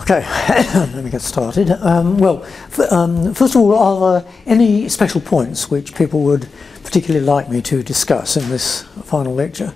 Okay, let me get started. Um, well, um, first of all, are there any special points which people would particularly like me to discuss in this final lecture?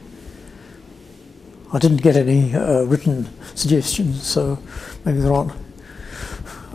I didn't get any uh, written suggestions, so maybe there aren't.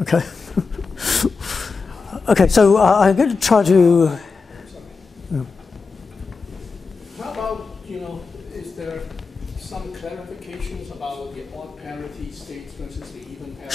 Okay. okay, so uh, I'm going to try to. How about, you know, is there some clarifications about the odd parity states versus the?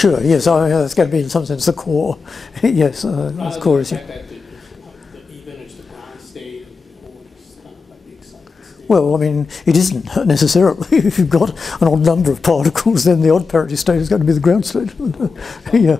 Sure, yes, I, uh, it's going to be in some sense the core. yes, uh, Rather core than fact that the, the is the ground state and all this kind of like the. Well, I mean, it isn't necessarily. if you've got an odd number of particles, then the odd parity state is going to be the ground state. yeah.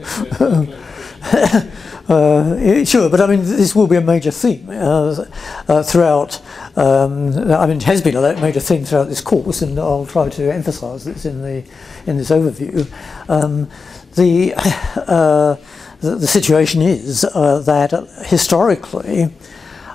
Uh, sure, but I mean, this will be a major theme uh, uh, throughout. Um, I mean, it has been a major theme throughout this course, and I'll try to emphasise this in the in this overview. Um, the, uh, the the situation is uh, that historically.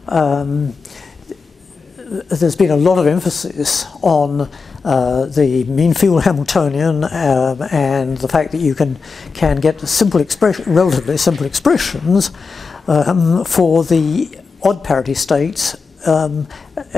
Um, there's been a lot of emphasis on uh, the mean field Hamiltonian um, and the fact that you can can get simple expression, relatively simple expressions um, for the odd parity states um,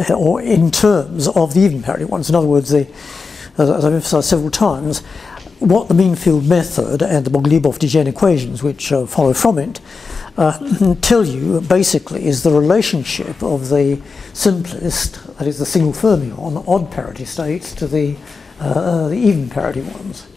or in terms of the even parity ones. In other words, the, as I've emphasised several times, what the mean field method and the Bogoliubov-de equations which uh, follow from it uh, tell you basically is the relationship of the simplest, that is the single fermion, odd parity states to the, uh, the even parity ones.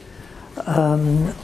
Um,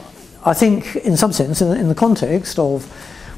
I think in some sense, in, in, the context of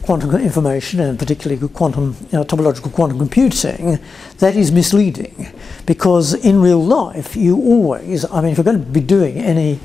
quantum information and particularly quantum, you know, topological quantum computing, that is misleading because in real life you always, I mean if you're going to be doing any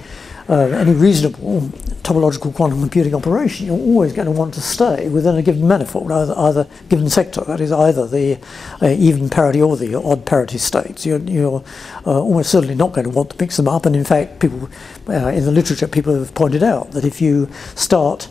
uh, any reasonable topological quantum computing operation, you're always going to want to stay within a given manifold, either, either given sector, that is either the uh, even parity or the odd parity states. You're, you're uh, almost certainly not going to want to mix them up, and in fact, people uh, in the literature, people have pointed out that if you start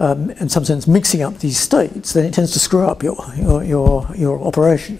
um, in some sense mixing up these states, then it tends to screw up your, your, your, your operation.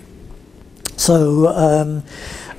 So um,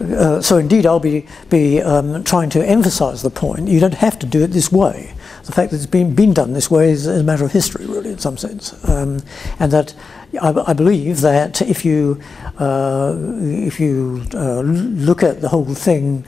uh, so indeed, I'll be, be um, trying to emphasize the point. You don't have to do it this way. The fact that it's been, been done this way is, a matter of history, really, in some sense. Um, and that I, I, believe that if you, uh, if you uh, look at the whole thing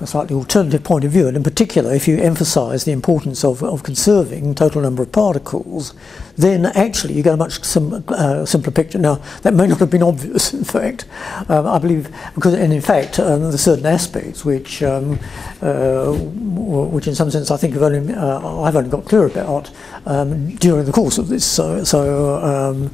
a slightly alternative point of view, and in particular, if you emphasize the importance of, of conserving total number of particles, then actually you get a much sim, uh, simpler picture. Now, that may not have been obvious, in fact. Um, I believe, because, and in fact, um, there's certain aspects which, um, uh, which in some sense I think I've only, uh, I've only got clear about um, during the course of this. So, so, um,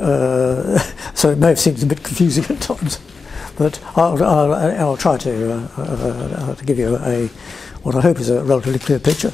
uh, so it may have seemed a bit confusing at times. But I'll, I'll, I'll try to, uh, uh, uh, to give you a, what I hope is a relatively clear picture.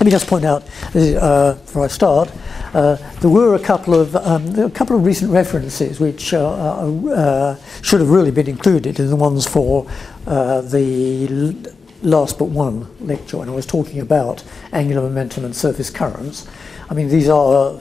Let me just point out, uh, before I start, uh, there were a couple of um, a couple of recent references which uh, uh, should have really been included in the ones for the last but one lecture when I was talking about angular momentum and surface currents. I mean, these are,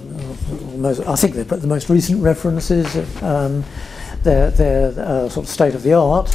most, I think they're the most recent references. Um, they're, uh, sort of state of the art.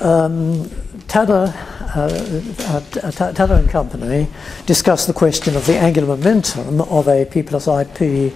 Um, Tada, uh, uh, Tada and company discussed the question of the angular momentum of a P plus IP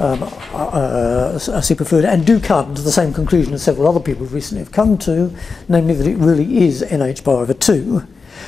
um, uh, superfluid and do come to the same conclusion as several other people recently have come to, namely that it really is NH bar over 2.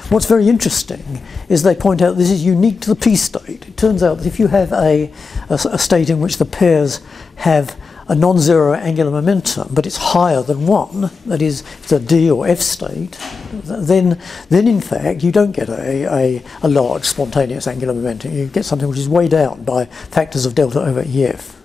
What's very interesting is they point out this is unique to the P state. It turns out that if you have a, a, a state in which the pairs have a non-zero angular momentum, but it's higher than one, that is, a D or F state, then, then in fact you don't get a, a, a large spontaneous angular momentum. You get something which is way down by factors of delta over EF.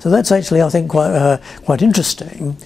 So that's actually, I think, quite, uh, quite interesting.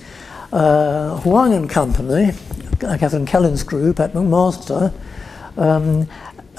Uh, Huang and Company, Catherine Kallin's group at McMaster, um,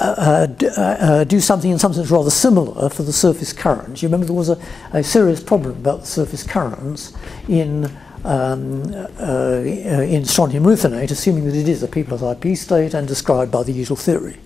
uh, uh, uh, do something in some sense rather similar for the surface currents. You remember there was a, a serious problem about the surface currents in um, uh, in strontium ruthenate, assuming that it is a P plus IP state and described by the usual theory.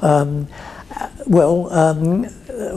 Um, well, um,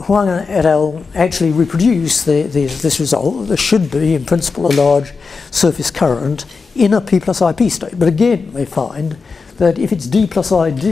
Huang et al. actually reproduce the, the, this result. There should be, in principle, a large surface current in a P plus IP state. But again, they find that if it's d plus id,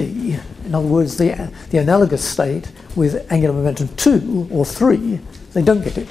in other words, the, the analogous state with angular momentum 2 or 3, they don't get it.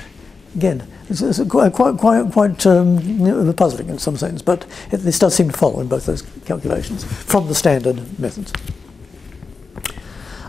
Again, it's, it's quite, quite, quite, quite um, puzzling in some sense, but it, this does seem to follow in both those calculations from the standard methods.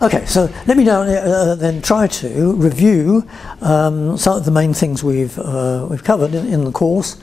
Okay, so let me now uh, then try to review um, some of the main things we've, uh, we've covered in, in the course.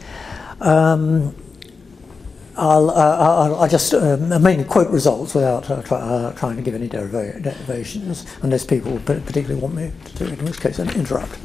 Um, I'll, uh, I'll, I'll, just uh, mainly quote results without uh, try, uh, trying to give any deriva derivations, unless people particularly want me to, do it, in which case, interrupt.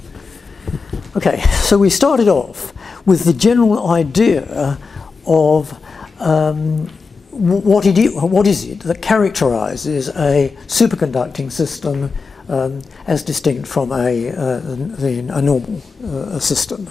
Okay, so we started off with the general idea of um, what, it what is it that characterizes a superconducting system um, as distinct from a, uh, a normal uh, system.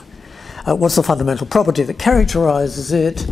Uh, what's the fundamental property that characterizes it?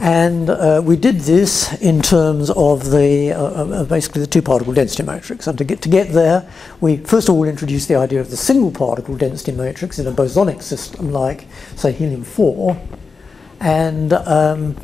And uh, we did this in terms of the uh, uh, basically the two particle density matrix. And to get to get there, we first of all introduced the idea of the single particle density matrix in a bosonic system like, say, helium 4, and um,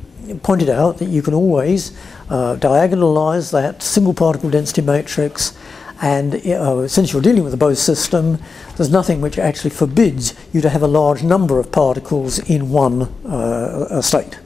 pointed out that you can always uh, diagonalize that single particle density matrix. And uh, since you're dealing with a Bose system, there's nothing which actually forbids you to have a large number of particles in one uh, state.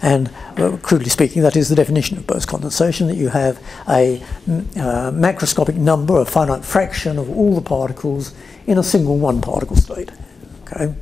And crudely speaking, that is the definition of Bose condensation, that you have a uh, macroscopic number, a finite fraction of all the particles in a single one particle state. Okay.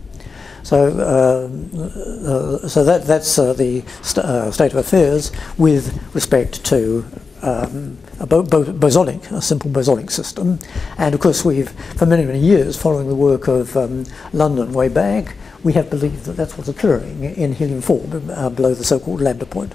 So, uh, uh so that, that's uh, the st uh, state of affairs with respect to um, a bo bo bosonic, a simple bosonic system. And of course, we've, for many, many years, following the work of um, London way back, we have believed that that's what's occurring in helium-4 uh, below the so-called lambda point.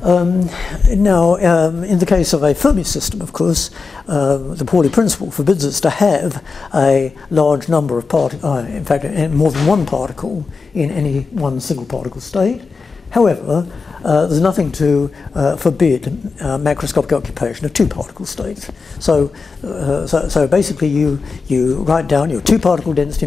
Um, now, um, in the case of a Fermi system, of course, uh, the Pauli principle forbids us to have a large number of particles, uh, in fact, more than one particle in any one single particle state. However, uh, there's nothing to uh, forbid uh, macroscopic occupation of two particle states. So, uh, so, so, basically you, you write down your two particle density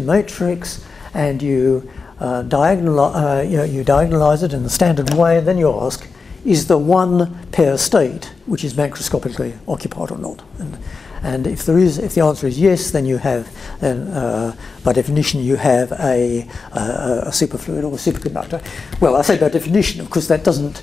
matrix and you, uh, diagonal, you, know, you diagonalize it in the standard way and then you ask, is the one pair state which is macroscopically occupied or not? And, and if there is, if the answer is yes, then you have, then uh, by definition, you have a, a, a, superfluid or a superconductor. Well, I say by definition, of course, that doesn't.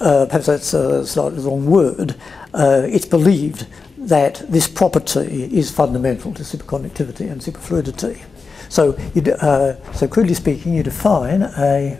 Uh, perhaps that's a slightly wrong word. Uh, it's believed that this property is fundamental to superconductivity and superfluidity. So, you, uh, so crudely speaking, you define a,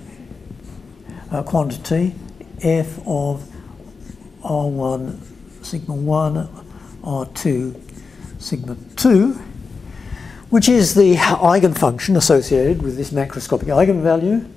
a quantity f of R1 sigma 1 R2 sigma 2, which is the eigenfunction associated with this macroscopic eigenvalue.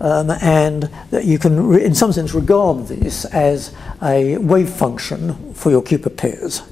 Um, and that you can, in some sense, regard this as a wave function for your Cooper pairs.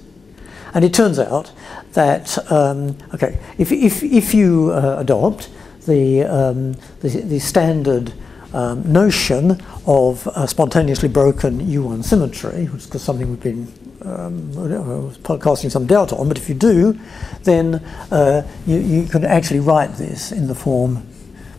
And it turns out that, um, okay, if, if, if you uh, adopt the, um, the, the, standard um, notion of spontaneously broken U1 symmetry, which is something we've been um, casting some doubt on, but if you do, then uh, you, you can actually write this in the form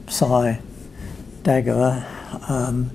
psi dagger um,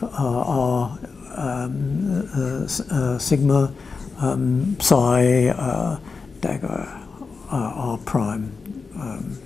r um, uh, uh, sigma um, psi uh, dagger r prime um,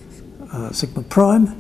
uh, sigma prime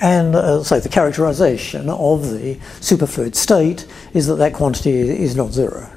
and uh, so the characterization of the superfluid state is that that quantity is not zero.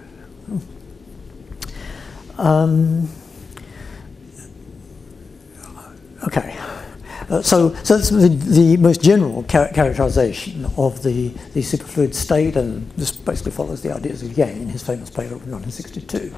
Um, okay. Uh, so, so that's the, the most general char characterization of the, the superfluid state, and this basically follows the ideas of Yang in his famous paper of 1962.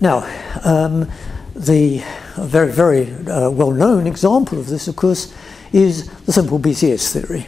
Now, um, the very, very uh, well-known example of this, of course, is the simple BCS theory.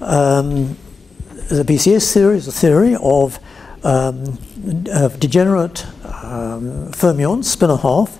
Um, the BCS theory is a theory of, um, of degenerate um, fermions, spin a half,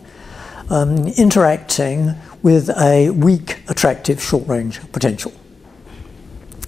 um, interacting with a weak attractive short range potential.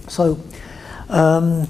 So um,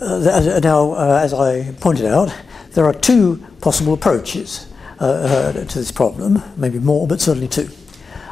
uh, now, uh, as I pointed out, there are two possible approaches uh, uh, to this problem, maybe more, but certainly two.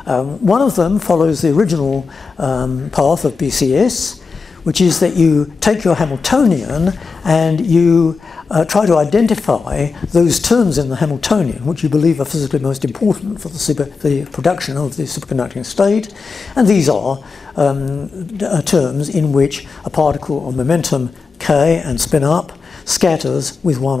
Um, one of them follows the original um, path of BCS which is that you take your Hamiltonian and you uh, try to identify those terms in the Hamiltonian which you believe are physically most important for the, super, the production of the superconducting state. And these are um, uh, terms in which a particle of momentum k and spin up scatters with one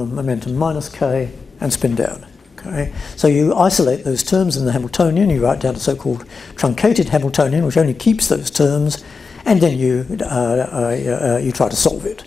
of momentum minus k and spin down. Okay? So you isolate those terms in the Hamiltonian, you write down a so-called truncated Hamiltonian, which only keeps those terms, and then you, uh, uh, uh, you try to solve it.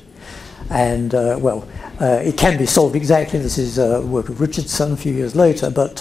And, uh, well, uh, it can be solved exactly. This is uh, work of Richardson a few years later, but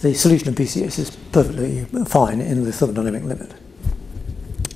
the solution of BCS is perfectly fine in the thermodynamic limit.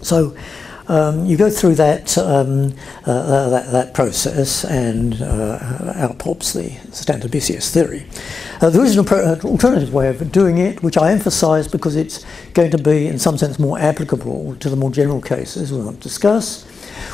So um, you go through that, um, uh, uh, that, that, process and uh, out pops the standard BCS theory. There is an alternative way of doing it, which I emphasize because it's going to be, in some sense, more applicable to the more general cases we want to discuss,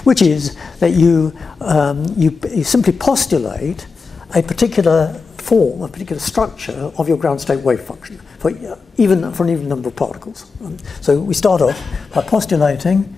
which is that you, um, you, you simply postulate a particular form, a particular structure of your ground state wave function for even for an even number of particles. Um, so we start off by postulating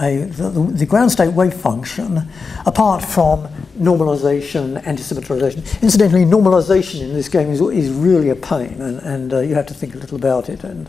a, the, the, ground state wave function apart from normalization, and antisymmetrization. Incidentally, normalization in this game is, is really a pain, and, and uh, you have to think a little about it, and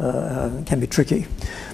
uh, can be tricky.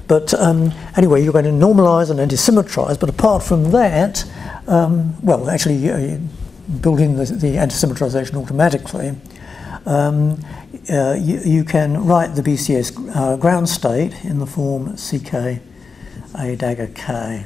But um, anyway, you're going to normalize and antisymmetrize, but apart from that, um, well, actually, uh, build in the, the antisymmetrization automatically. Um, uh, you, you, can write the BCS uh, ground state in the form CK a dagger k,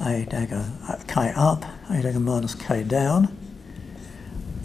a dagger k up, a dagger minus k down,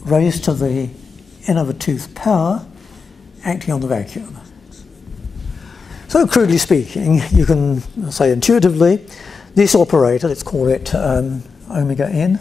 raised to the n over tooth power, acting on the vacuum. So crudely speaking, you can say intuitively, this operator, let's call it um, omega n,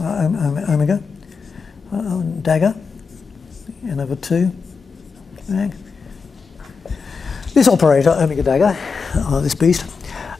uh, omega, uh, dagger, n over 2, this operator, omega dagger, uh, this beast,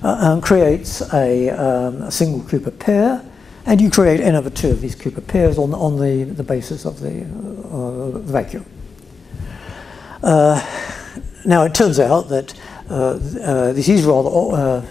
uh, creates a, um, a, single Cooper pair, and you create n over two of these Cooper pairs on, on the, the basis of the uh, vacuum. Uh, now, it turns out that uh, uh, this is rather,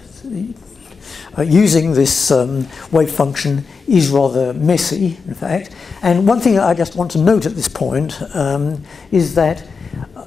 uh, using this um, wave function is rather messy, in fact. And one thing I just want to note at this point um, is that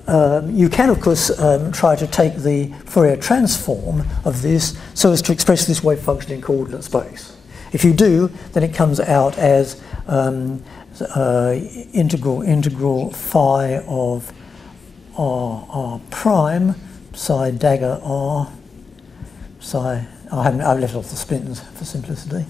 um, you can, of course, um, try to take the Fourier transform of this so as to express this wave function in coordinate space. If you do, then it comes out as um, uh, integral integral phi of r, r prime psi dagger r psi. I haven't. I've left off the spins for simplicity.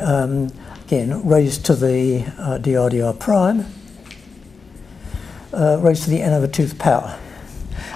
Um, again, raised to the uh, dr dr prime uh, raised to the n over 2 to the power.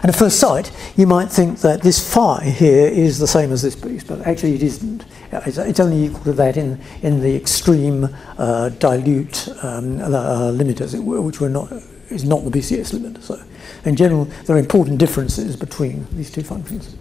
And at first sight, you might think that this phi here is the same as this piece, but actually it isn't. It's, only equal to that in, in the extreme uh, dilute um, uh, limit, as it were, which we're not, is not the BCS limit. So, in general, there are important differences between these two functions.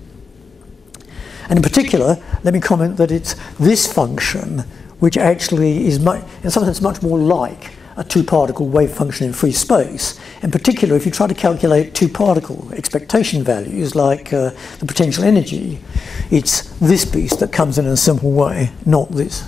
And in particular, let me comment that it's this function which actually is, much, in some sense, much more like a two-particle wave function in free space. In particular, if you try to calculate two-particle expectation values like uh, the potential energy, it's this piece that comes in in a simple way, not this.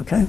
Okay?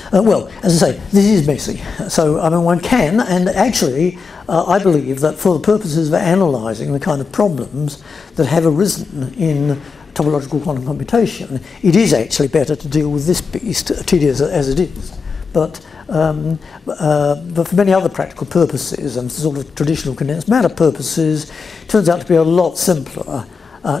Uh, well, as I say, this is messy. So, I mean, one can, and actually, uh, I believe that for the purposes of analysing the kind of problems that have arisen in topological quantum computation, it is actually better to deal with this beast, tedious as it is. But, um, uh, but for many other practical purposes and sort of traditional condensed matter purposes, it turns out to be a lot simpler uh,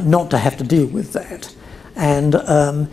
not to have to deal with that. And um,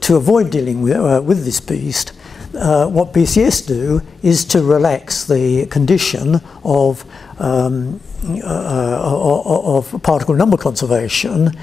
to avoid dealing with, uh, with this beast, uh, what BCS do is to relax the condition of, um, uh, uh, of particle number conservation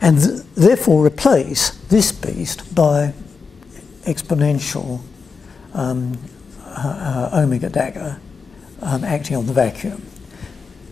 and th therefore replace this beast by exponential um, uh, uh, omega dagger um, acting on the vacuum.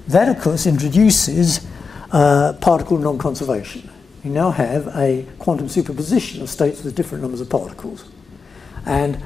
That, of course, introduces uh, particle non-conservation. You now have a quantum superposition of states with different numbers of particles. And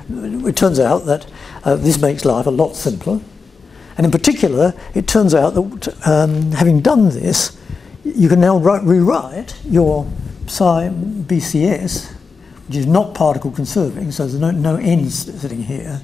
it turns out that uh, this makes life a lot simpler. And in particular, it turns out that um, having done this, you can now write, rewrite your psi BCS, which is not particle conserving, so there's no, no ends sitting here.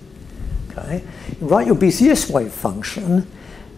Okay, you write your BCS wave function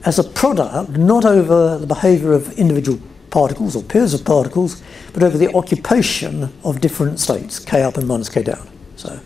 as a product, not over the behavior of individual particles or pairs of particles, but over the occupation of different states, k up and minus k down. So,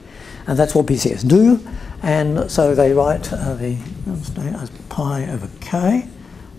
and that's what BCS do. And so they write uh, the state as pi over k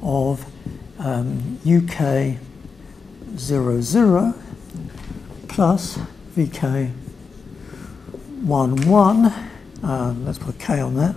of um, UK 0, 0 plus VK 1, 1. Um, let's put a K on that.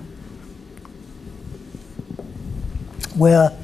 Where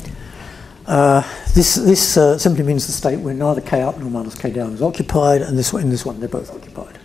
uh, this, this uh, simply means the state where neither K up nor minus K down is occupied, and this, in this one they're both occupied.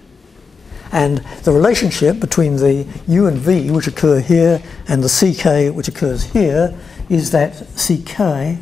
And the relationship between the U and V, which occur here, and the CK, which occurs here, is that CK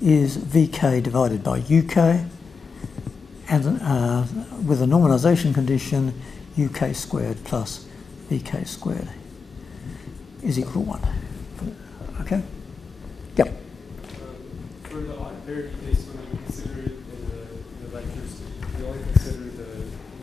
is VK divided by UK, and uh, with a normalization condition, UK squared plus VK squared is equal to 1. Okay? Um, for the odd parity case, when you consider it in the, in the lectures, you only consider the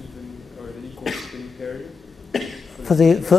even or the equal spin parity? For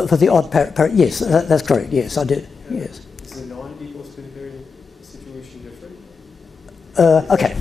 for, the odd par yes, that, that's correct, yes, I did, yes. Is the non-equal spin parity situation different? Uh, okay.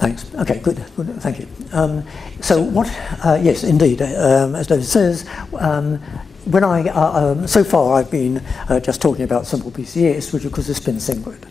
Thanks. Okay, good. good thank you. Um, so what? Uh, yes, indeed. Um, as David says, um, when I uh, um, so far I've been uh, just talking about simple BCS, which of course is spin singlet.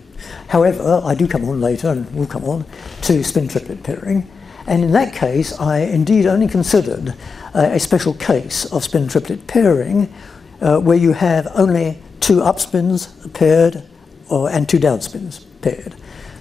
However, I do come on later, and will come on to spin triplet pairing, and in that case, I indeed only considered uh, a special case of spin triplet pairing, uh, where you have only two up spins paired, or and two down spins paired.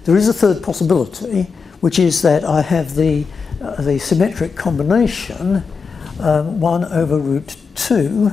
There is a third possibility, which is that I have the, uh, the symmetric combination um, 1 over root 2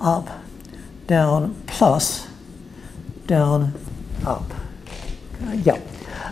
up, down, plus, down, up. Uh, yeah.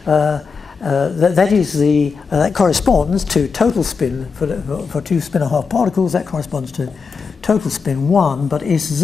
Uh, uh, that, that is the uh, that corresponds to total spin for, for two spin and a half particles. That corresponds to total spin one, but sz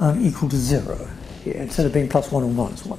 um, equal to zero instead of being plus one or minus one.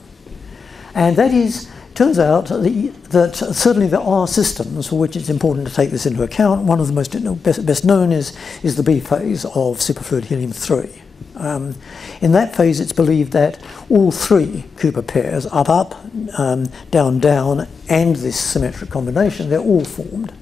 And that is turns out that certainly there are systems for which it's important to take this into account. One of the most best, best known is, is the B phase of superfluid helium-3. Um, in that phase, it's believed that all three Cooper pairs, up, up, um, down, down, and this symmetric combination, they're all formed.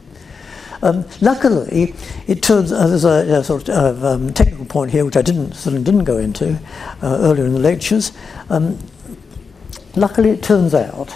Um, luckily, it turns uh, there's a, a, sort of um, technical point here which I didn't certainly didn't go into uh, earlier in the lectures. Um, luckily, it turns out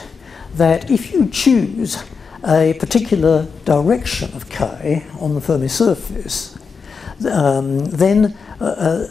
that if you choose a particular direction of K on the Fermi surface, um, then, uh, uh,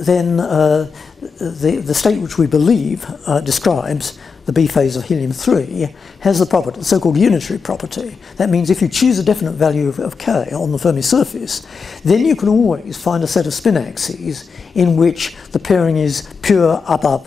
then uh, the, the state which we believe uh, describes the B phase of helium-3 has the property, the so-called unitary property. That means if you choose a definite value of, of, K on the Fermi surface, then you can always find a set of spin axes in which the pairing is pure up-up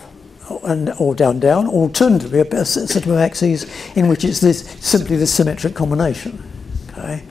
and, or down down, alternatively a set of axes in which it's this simply this symmetric combination. Okay,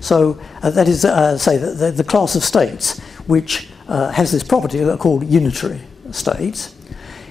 so uh, that is uh, say the, the, the, class of states which uh, has this property are called unitary states.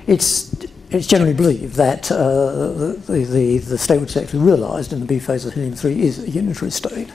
It's it's generally believed that uh, the, the, the state which is actually realised in the B phase of helium-3 is a unitary state.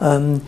Um,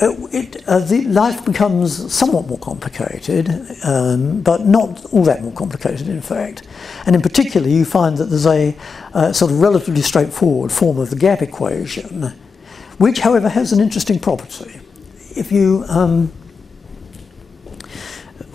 uh, it, uh, the life becomes somewhat more complicated, um, but not all that more complicated, in fact. And in particular, you find that there's a uh, sort of relatively straightforward form of the gap equation, which, however, has an interesting property. If you, um,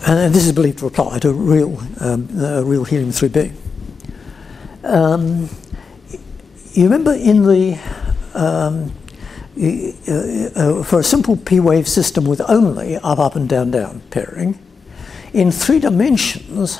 and this is believed to apply to real, um, uh, real helium-3b. Um, you remember in the um, uh, uh, for a simple p-wave system with only up, up and down, down pairing, in three dimensions,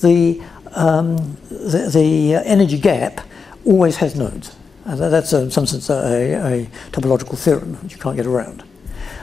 the, um, the, the, energy gap always has nodes. And that's in some sense a, a, topological theorem which you can't get around.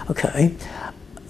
Okay.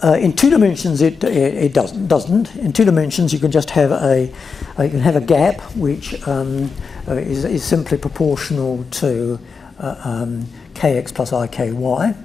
Uh, in two dimensions, it, it, it, doesn't. Doesn't. In two dimensions, you can just have a, uh, you can have a gap which um, uh, is, is simply proportional to uh, um, kx plus iky.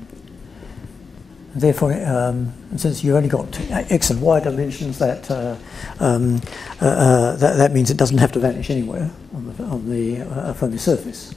therefore, um, since you've only got x and y dimensions, that, uh, um, uh, uh, that, that means it doesn't have to vanish anywhere on the, on the uh, Fermi surface.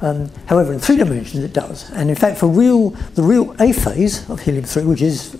Um, however, in three dimensions it does. And in fact, for real, the real A phase of helium-3, which is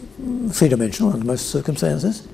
three-dimensional under most circumstances,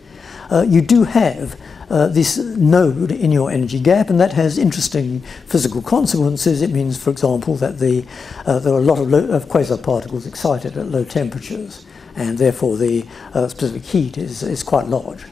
uh, you do have uh, this node in your energy gap, and that has interesting physical consequences. It means, for example, that the, uh, there are a lot of, of quasi-particles excited at low temperatures, and therefore the uh, specific heat is, is quite large.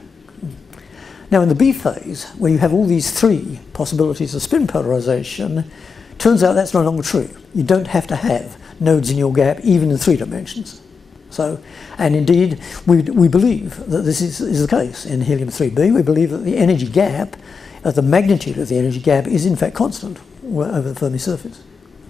Now, in the B phase, where you have all these three possibilities of spin polarization, turns out that's no longer true. You don't have to have nodes in your gap, even in three dimensions. So, and indeed, we, we believe that this is, is the case in helium-3b. We believe that the energy gap, uh, the magnitude of the energy gap is in fact constant over the Fermi surface.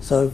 So,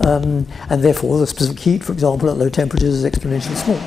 um, and therefore the specific heat, for example, at low temperatures is exponentially small,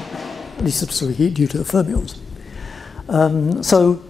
the specific heat due to the fermions. Um, so,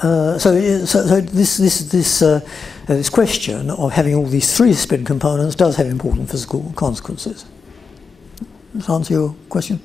uh, so, so, so, this, this, this, uh, this question of having all these three spin components does have important physical consequences. Does that answer your question?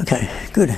Okay, good.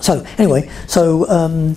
So anyway, so um,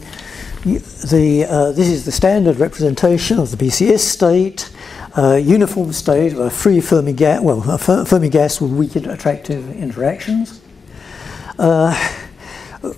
the uh, this is the standard representation of the BCS state, uh, uniform state of a free Fermi gas. Well, a Fermi gas with weak attractive interactions. Uh, uh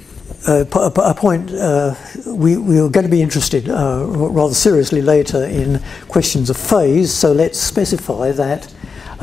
a point uh, we, we are going to be interested uh, rather seriously later in questions of phase, so let's specify that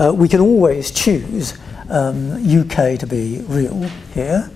uh, we can always choose um, UK to be real here.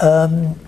Um,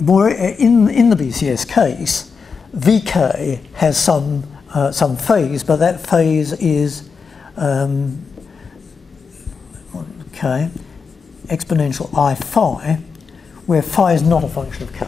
more in, in the BCS case, VK has some, uh, some phase, but that phase is um, okay, exponential I phi, where phi is not a function of k.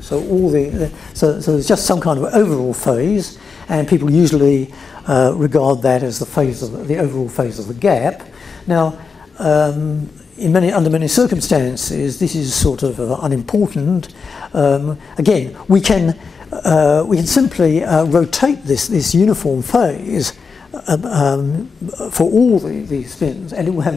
So all the, so, so there's just some kind of overall phase, and people usually uh, regard that as the phase of the, the, overall phase of the gap. Now, um, in many, under many circumstances, this is sort of uh, unimportant. Um, again, we can, uh, we can simply uh, rotate this, this uniform phase uh, um, for all the, these spins, and it will have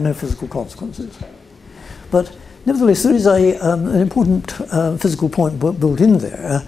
no physical consequences. But nevertheless, there is a, um, an important uh, physical point built in there.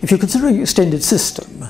If you're considering an extended system,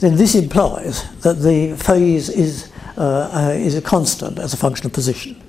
then this implies that the phase is, uh, uh, is a constant as a function of position.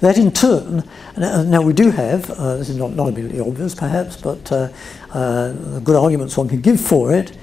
That in turn, now we do have, uh, this is not, not immediately obvious perhaps, but uh, uh, good arguments one can give for it,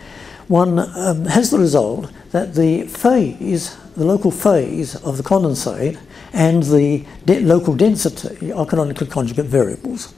one um, has the result that the phase, the local phase of the condensate and the de local density are canonically conjugate variables.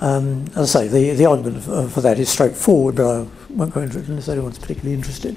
Um, as I say, the, the argument for that is straightforward, but I won't go into it unless anyone's particularly interested.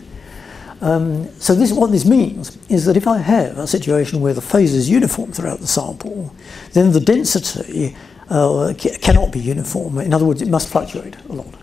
Um, so this, what this means is that if I have a situation where the phase is uniform throughout the sample, then the density uh, cannot be uniform. In other words, it must fluctuate a lot.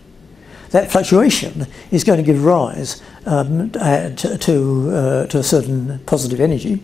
That fluctuation is going to give rise um, uh, to, to, uh, to a certain positive energy.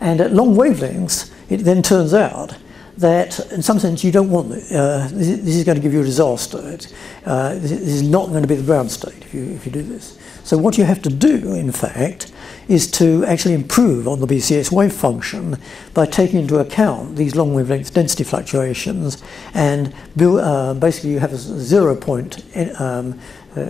And at long wavelengths, it then turns out that in some sense you don't want uh, this, this, is going to give you a disaster. Uh, this, is not going to be the ground state if you, if you do this. So what you have to do, in fact, is to actually improve on the BCS wave function by taking into account these long wavelength density fluctuations and build, uh, basically you have a zero point um, uh,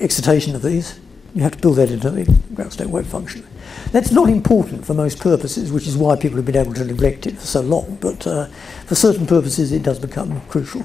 excitation of these. You have to build that into the ground state wave function. That's not important for most purposes, which is why people have been able to neglect it for so long, but uh, for certain purposes it does become crucial.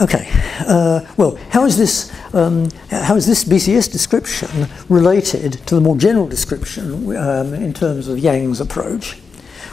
Okay, uh, well, how is this um, how is this BCS description related to the more general description um, in terms of Yang's approach?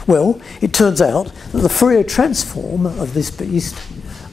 Well, it turns out that the Fourier transform of this beast,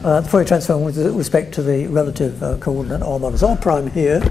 uh, the Fourier transform with respect to the relative uh, coordinate r minus r prime here,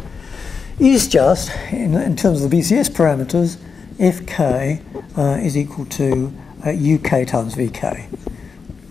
is just, in, in terms of the BCS parameters, fk uh, is equal to uk times vk,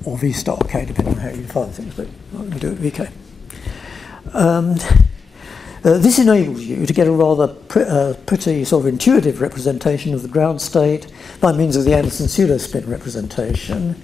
or v star k, depending on how you define things, but we do it vk. Um, uh, this enables you to get a rather pr uh, pretty sort of intuitive representation of the ground state by means of the Anderson pseudospin representation.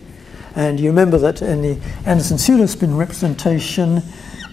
And you remember that in the Anderson pseudospin representation,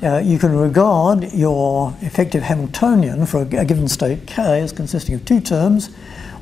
uh, you can regard your effective Hamiltonian for a, a, given state k as consisting of two terms.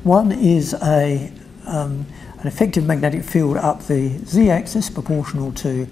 One is a, um, an effective magnetic field up the z-axis proportional to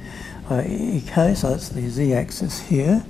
uh, EK, so that's the z-axis here.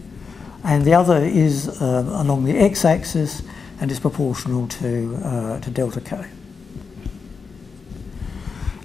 And the other is um, along the x-axis and is proportional to, uh, to delta K.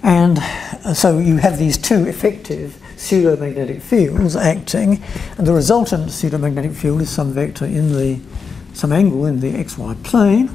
And uh, so you have these two effective pseudomagnetic fields acting, and the resultant pseudomagnetic field is some vector in the some angle in the xy plane.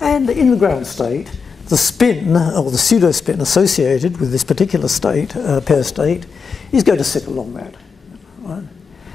And in the ground state, the spin or the pseudo spin associated with this particular state, uh, pair state, is going to sit along that. Right?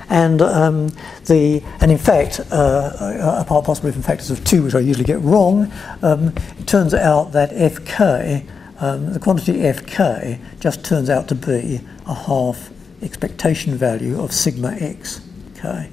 And um, the and in fact, uh, uh apart possibly from factors of two, which I usually get wrong, um, it turns out that fk um, the quantity fk just turns out to be a half expectation value of sigma x, k,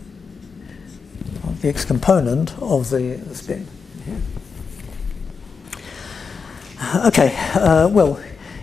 the x component of the, the spin. Okay, uh, well,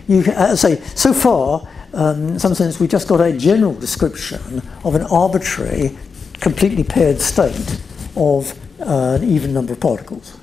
you uh, say so far, um, in some sense, we've just got a general description of an arbitrary, completely paired state of uh, an even number of particles.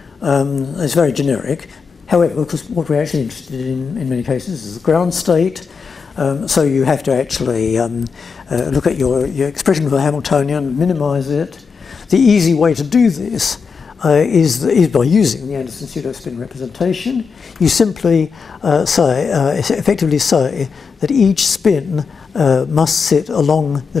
Um, it's very generic. However, because what we're actually interested in in many cases is the ground state. Um, so you have to actually um, uh, look at your, your expression for the Hamiltonian, minimize it. The easy way to do this uh, is, is by using the Anderson pseudo-spin representation. You simply uh, say, uh, effectively say that each spin uh, must sit along the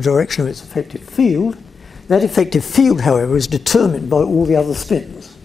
direction of its effective field. That effective field, however, is determined by all the other spins.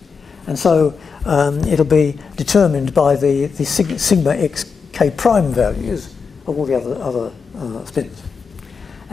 And so um, it'll be determined by the, the sig sigma x k prime values of all the other, other uh, spins.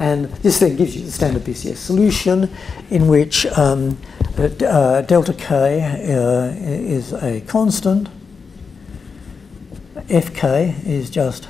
And this then gives you the standard BCS solution in which um, uh, delta k uh, is a constant, fk is just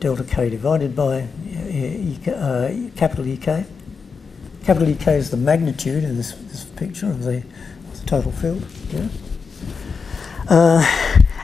delta k divided by uh, capital EK. Capital EK is the magnitude in this, this picture of the, of the total field. Yeah.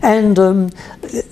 And um,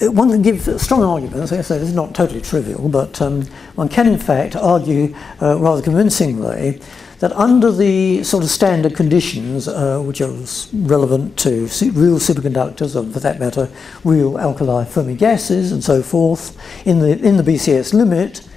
one can give strong arguments, I say this is not totally trivial, but um, one can in fact argue uh, rather convincingly that under the sort of standard conditions uh, which are relevant to real superconductors, or for that matter, real alkali Fermi gases and so forth, in the, in the BCS limit,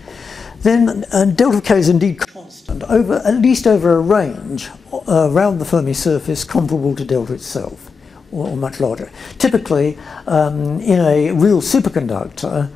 then uh, delta K is indeed constant, over, at least over a range uh, around the Fermi surface comparable to delta itself or much larger. Typically, um, in a real superconductor,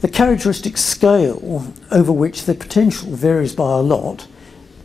the characteristic scale over which the potential varies by a lot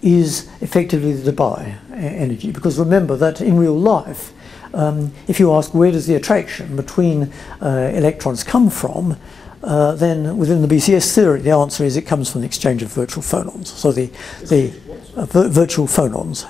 is effectively the Debye energy. Because remember that in real life, um, if you ask where does the attraction between uh, electrons come from, uh, then within the BCS theory, the answer is it comes from the exchange of virtual phonons. So the, the uh, virtual phonons.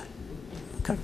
Okay.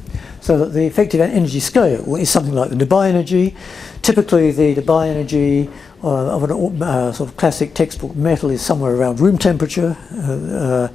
So that the effective energy scale is something like the Debye energy. Typically, the Debye energy uh, of a uh, sort of classic textbook metal is somewhere around room temperature, uh,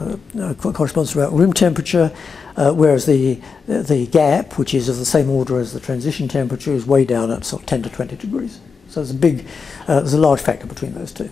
uh, uh corresponds to about room temperature, whereas the the gap, which is of the same order as the transition temperature, is way down at sort of 10 to 20 degrees. So there's a big, there's a large factor between those two.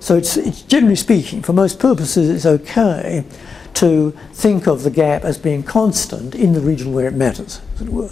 So it's, it's generally speaking, for most purposes, it's okay to think of the gap as being constant in the region where it matters, as it were.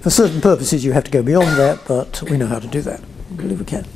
For certain purposes, you have to go beyond that, but we know how to do that. I believe we can.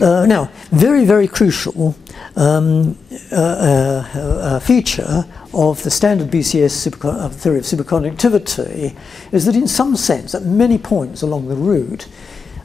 Uh, now, very, very crucial um, uh, uh, feature of the standard BCS uh, theory of superconductivity is that in some sense, at many points along the route,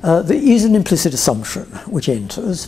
uh, there is an implicit assumption which enters,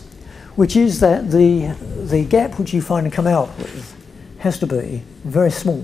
which is that the, the gap which you find and come out with has to be very small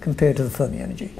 compared to the Fermi energy.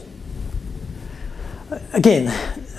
Again,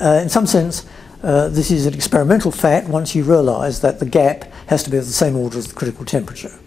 uh, in some sense, uh, this is an experimental fact once you realize that the gap has to be of the same order as the critical temperature.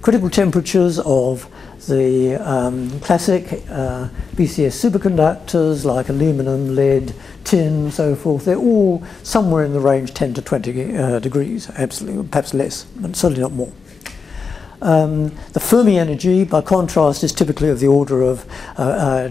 Critical temperatures of the um, classic uh, BCS superconductors like aluminum, lead, tin, so forth, they're all somewhere in the range 10 to 20 uh, degrees, absolutely, perhaps less, but certainly not more. Um, the Fermi energy, by contrast, is typically of the order of uh,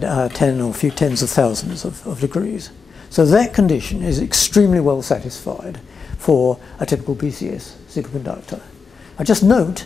uh, uh 10 or a few tens of thousands of, of degrees. So that condition is extremely well satisfied for a typical BCS superconductor. I just note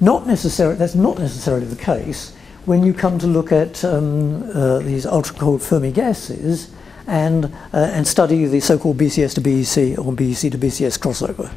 not necessarily, that's not necessarily the case when you come to look at um, uh, these ultra-cold Fermi gases and, uh, and study the so-called BCS to BEC or BEC to BCS crossover.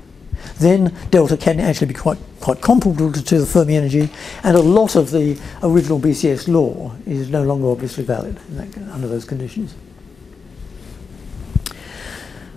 Then delta can actually be quite, quite comparable to the Fermi energy and a lot of the original BCS law is no longer obviously valid that, under those conditions.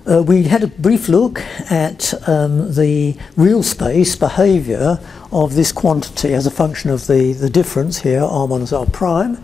Uh, we had a brief look at um, the real space behaviour of this quantity as a function of the, the difference here, r minus r prime.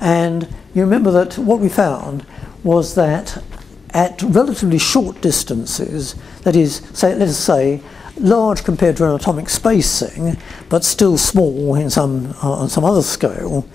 And you remember that what we found was that at relatively short distances, that is, say, let us say, large compared to an atomic spacing, but still small in some, uh, on some other scale,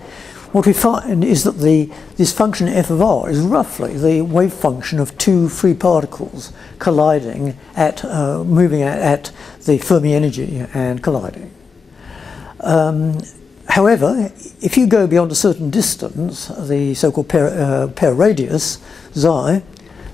what we find is that the, this function f of r is roughly the wave function of two free particles colliding at, uh, moving at, at, the Fermi energy and colliding. Um, however, if you go beyond a certain distance, the so-called pair, uh, pair radius, xi,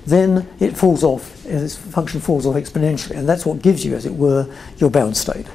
then it falls off, this function falls off exponentially, and that's what gives you, as it were, your bound state.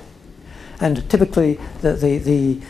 And typically, the, the, the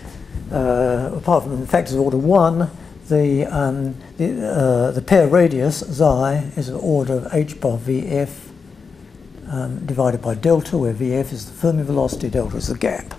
uh, apart from the factors of order 1, the, um, the, uh, the, pair radius, xi, is an order of h bar vf um, divided by delta, where vf is the Fermi velocity, delta is the gap.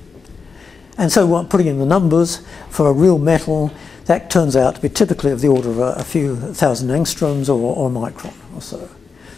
And so putting in the numbers for a real metal, that turns out to be typically of the order of a, a few thousand angstroms or, or a micron or so.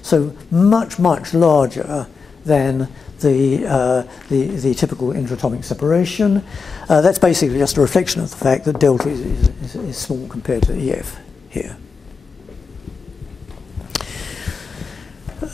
So much, much larger than the, uh, the, the, typical interatomic separation. Uh, that's basically just a reflection of the fact that delta is, is, is small compared to EF here.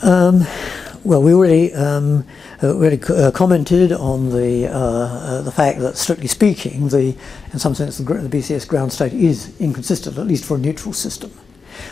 Um, well, we already, um, uh, already uh, commented on the, uh, uh, the fact that, strictly speaking, the, in some sense, the, the BCS ground state is inconsistent, at least for a neutral system.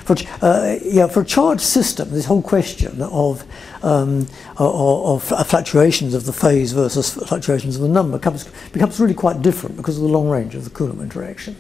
For, uh, yeah, for a charged system, this whole question of, um, of, of, fluctuations of the phase versus fluctuations of the number becomes, becomes really quite different because of the long range of the Coulomb interaction.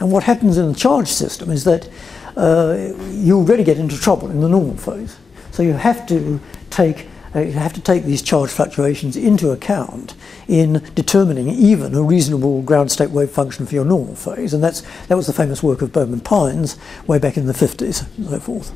And what happens in a charged system is that uh, you already get into trouble in the normal phase. So you have to take uh, you have to take these charge fluctuations into account in determining even a reasonable ground state wave function for your normal phase. And that's, that was the famous work of Bohm and Pines way back in the 50s and so forth.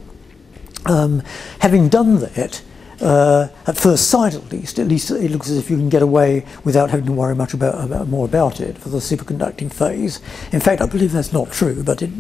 Um, having done that, uh, at first sight at least, at least it looks as if you can get away without having to worry much about, about more about it for the superconducting phase. In fact, I believe that's not true, but it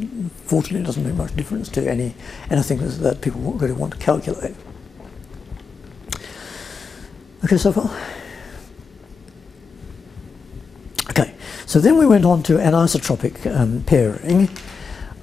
fortunately doesn't make much difference to any anything that people really want to calculate. Okay, so far? Okay, so then we went on to anisotropic um, pairing.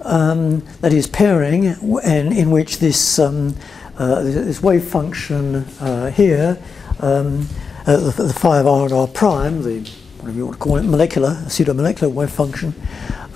Um, that is pairing and in which this, um, uh, this wave function uh, here, um, uh, the, the phi of r and r prime, the whatever you want to call it, molecular, pseudo-molecular wave function,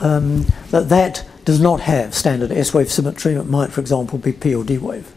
um, that that does not have standard S-wave symmetry. It might, for example, be P or D wave.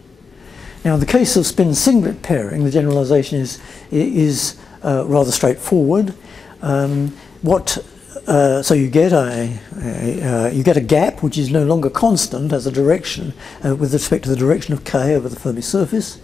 Now, in the case of spin singlet pairing, the generalization is, is uh, rather straightforward. Um, what uh, so you get a, a uh, you get a gap which is no longer constant as a direction uh, with respect to the direction of k over the Fermi surface.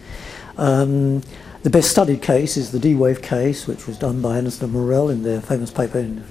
Um, the best studied case is the D-wave case, which was done by Anderson and Morel in their famous paper in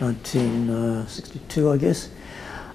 1962, I guess.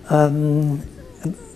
Um,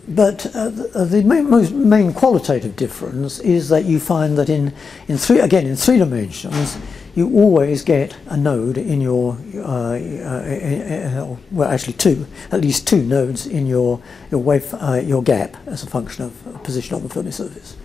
but uh, the, uh, main, most main qualitative difference is that you find that in, in three, again, in three dimensions, you always get a node in your, uh, uh, uh well, actually two, at least two nodes in your, your wave, uh, your gap as a function of position on the Fermi surface.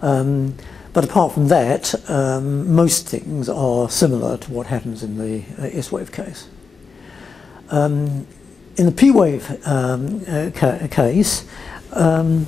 Um, but apart from that, um, most things are similar to what happens in the S-wave case. Um, in the P-wave um, uh, ca case, um,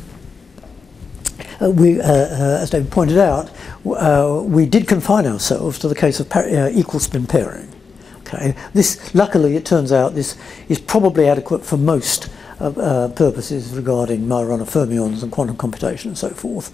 uh, we, uh, uh, as David pointed out, uh, we did confine ourselves to the case of equal spin pairing. Okay, this luckily it turns out this is probably adequate for most purposes regarding Majorana fermions and quantum computation and so forth.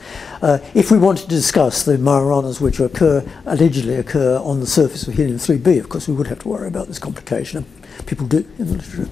if we wanted to discuss the Majoranas which occur allegedly occur on the surface of helium 3b, of course we would have to worry about this complication. People do in the literature.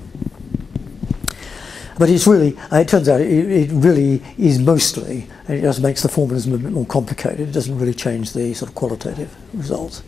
But it's really, it turns out it, it, really is mostly, it just makes the formalism a bit more complicated. It doesn't really change the sort of qualitative results.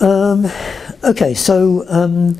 Um, okay, so um,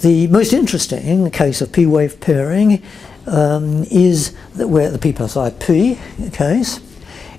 the most interesting case of p-wave pairing um, is that where the p plus ip case.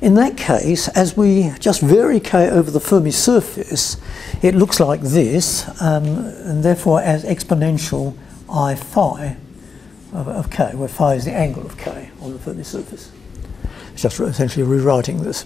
In that case, as we just vary k over the Fermi surface, it looks like this, um, and therefore as exponential i phi of, of, k, where phi is the angle of k on the Fermi surface. It's just essentially rewriting this.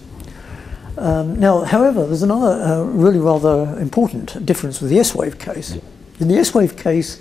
Um, now, however, there's another uh, really rather important difference with the S-wave case. In the S-wave case,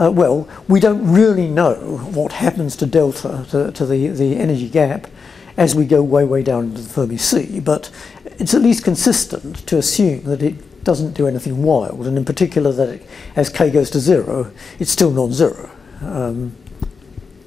uh, well, we don't really know what happens to delta, to, to, the, the energy gap, as we go way, way down into the Fermi sea, but it's at least consistent to assume that it doesn't do anything wild, and in particular that it, as k goes to zero, it's still non-zero. Um,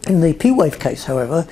in the p-wave case, however,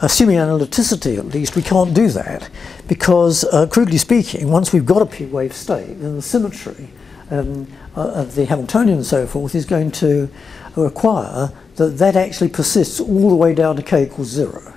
assuming analyticity at least, we can't do that because, uh, crudely speaking, once we've got a p-wave state, then the symmetry um, uh, of the Hamiltonian and so forth is going to require that that actually persists all the way down to k equals zero.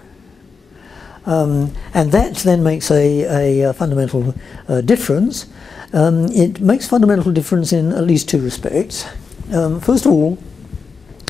Um, and that then makes a, a, fundamental uh, difference. Um, it makes fundamental difference in at least two respects. Um, first of all,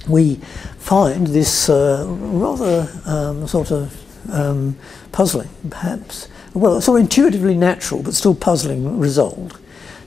we find this uh, rather um, sort of um, puzzling, perhaps, well, sort of intuitively natural, but still puzzling result.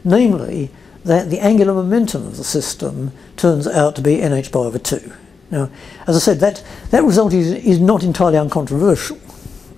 Namely, that the angular momentum of the system turns out to be nh pi over 2. Now, as I said, that, that result is, is not entirely uncontroversial.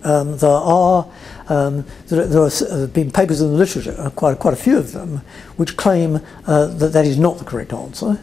Um, there are um, there, there have uh, been papers in the literature, uh, quite quite a few of them, which claim uh, that that is not the correct answer,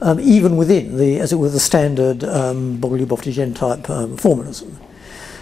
um, even within the, as it were, the standard um, Bogoliubov type um, formalism.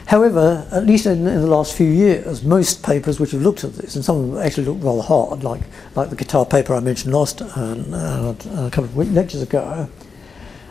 However, at least in, in, the last few years, most papers which have looked at this, and some of them actually look rather hard, like, like the guitar paper I mentioned last uh, uh, a couple of lectures ago,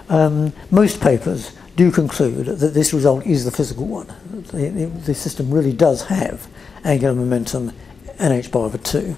um, most papers do conclude that this result is the physical one. The, the, system really does have angular momentum nh bar over 2.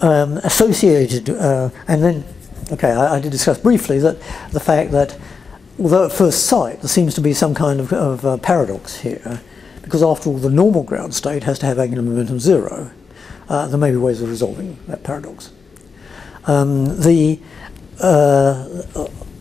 Um, associated, uh, and then, okay, I, I did discuss briefly that the fact that although at first sight there seems to be some kind of, of uh, paradox here, because after all the normal ground state has to have angular momentum zero, uh, there may be ways of resolving that paradox. Um, the, uh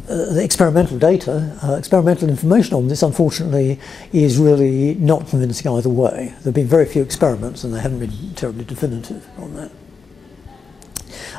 the experimental data, uh, experimental information on this unfortunately is really not convincing either way. There have been very few experiments and they haven't been terribly definitive on that.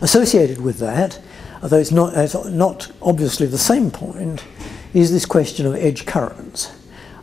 Associated with that, although it's not, it's not obviously the same point, is this question of edge currents.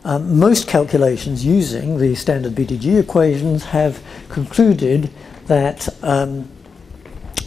Um, most calculations using the standard BDG equations have concluded that um,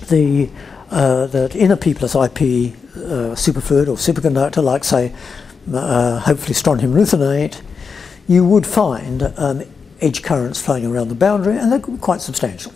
the uh, that in a P plus IP superfluid or superconductor, like say, uh, hopefully strontium ruthenate, you would find um, edge currents flowing around the boundary, and they're quite substantial,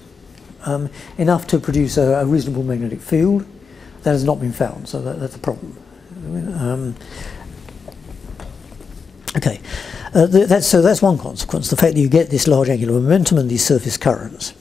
um, enough to produce a, a, reasonable magnetic field. That has not been found, so that, that's a problem. Um, Okay, uh, th that's, so that's one consequence, the fact that you get this large angular momentum and these surface currents.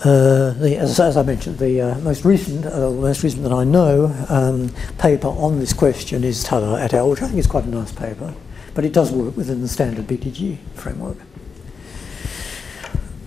Uh, the, as, as, I mentioned, the uh, most recent, uh, most recent that I know, um, paper on this question is Tada et al., which I think is quite a nice paper, but it does work within the standard BDG framework.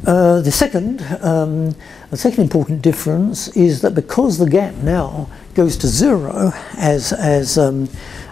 Uh, the second, um, the second important difference is that because the gap now goes to zero as as um,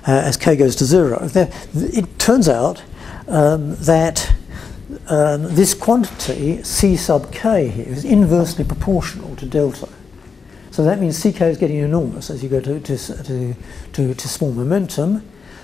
uh, as k goes to zero. There, it turns out um, that um, this quantity c sub k here is inversely proportional to delta. So that means ck is getting enormous as you go to, to, to, to, to small momentum.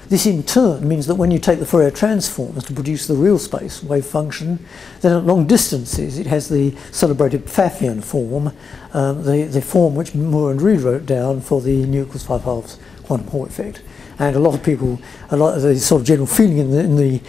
This in turn means that when you take the Fourier transforms to produce the real space wave function, then at long distances it has the celebrated Pfaffian form, um, the, the form which Moore and Read wrote down for the nu equals 5 halves quantum Hall effect and a lot of people, a lot of the sort of general feeling in the in the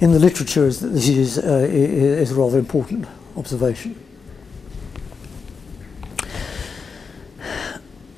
in the literature is that this is uh, is a rather important observation.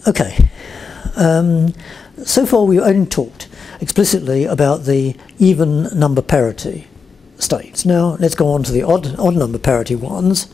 Okay, um, so far we've only talked explicitly about the even number parity states. Now let's go on to the odd odd number parity ones,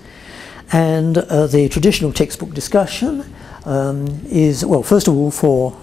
and uh, the traditional textbook discussion um, is well, first of all for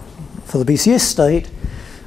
for the BCS state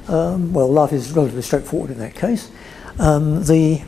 um, well, life is relatively straightforward in that case. Um, the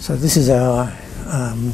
so this is our um,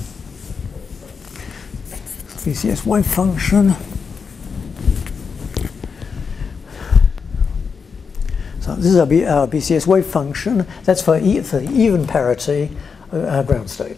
BCS wave function. So this is our, B, our BCS wave function. That's for, e, for even parity uh, ground state.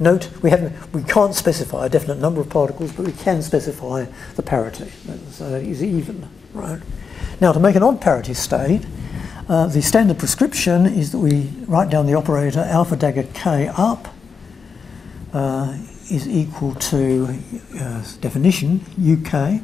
Note we haven't we can't specify a definite number of particles, but we can specify the parity. So that is even, right? Now to make an odd parity state, uh, the standard prescription is that we write down the operator alpha dagger k up uh, is equal to uh, definition uk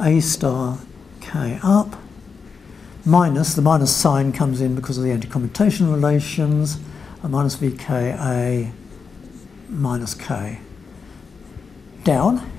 a star k up minus the minus sign comes in because of the anti-commutation relations minus vka minus k down.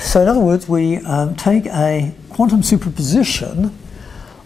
So in other words, we um, take a quantum superposition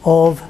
of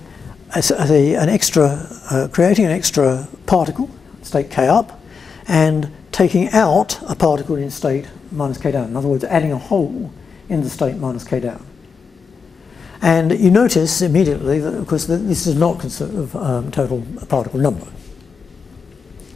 a, a, an extra, uh, creating an extra particle, state k up, and taking out a particle in state minus k down. In other words, adding a hole in the state minus k down. And you notice immediately that, of course, this does not conserve um, total particle number.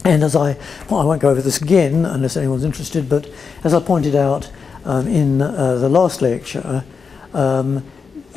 And as I, well, I won't go over this again unless anyone's interested, but as I pointed out um, in uh, the last lecture, um,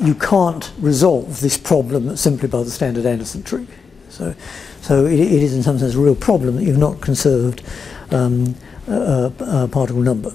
you can't resolve this problem simply by the standard Anderson trick. So, so it, it is in some sense a real problem that you've not conserved um, a, a, particle number.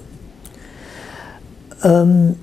Um,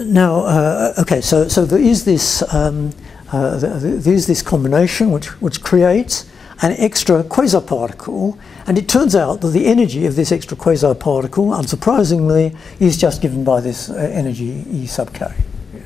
now, uh, okay, so, so there is this, um, uh, there is this combination which, which creates an extra quasiparticle, and it turns out that the energy of this extra quasiparticle, unsurprisingly, is just given by this uh, energy E sub k. Yeah.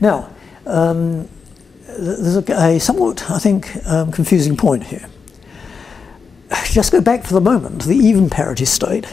Now, um, there's a, a, somewhat, I think, um, confusing point here. Just go back for the moment to the even parity state.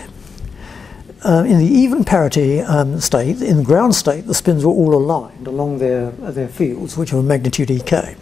Uh, in the even parity um, state, in the ground state, the spins were all aligned along their, their fields, which are magnitude ek.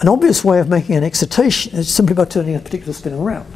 An obvious way of making an excitation is simply by turning a particular spin around.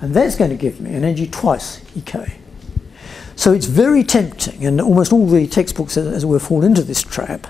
And that's going to give me an energy twice Ek. So it's very tempting, and almost all the textbooks, as it were, fall into this trap,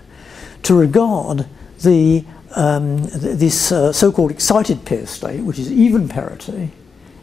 to regard the, um, th this uh, so-called excited pair state, which is even parity,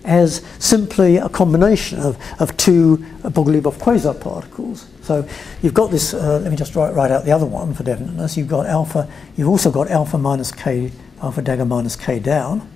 as simply a combination of, of two Bogoliubov quasiparticles. So you've got this, uh, let me just write, write out the other one for definiteness. You've got alpha, you've also got alpha minus k, alpha dagger minus k down.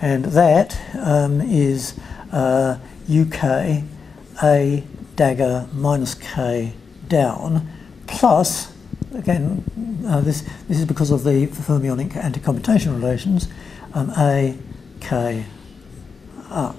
And that um, is uh, UK A dagger minus k down plus, again, uh, this, this is because of the fermionic anti-commutation relations, um, A k up.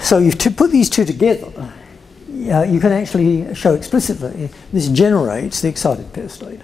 So you to put these two together, uh, you can actually show explicitly this generates the excited pair state.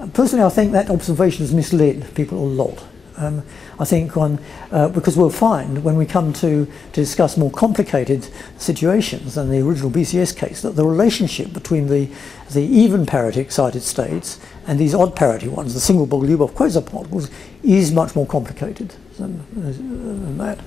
Uh, personally, I think that observation has misled people a lot. Um, I think on, uh, because we'll find when we come to, to discuss more complicated situations than the original BCS case that the relationship between the, the even parity excited states and these odd parity ones, the single Bogoliubov quasiparticles, is much more complicated than, than that.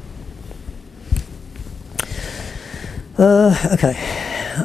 Uh, okay.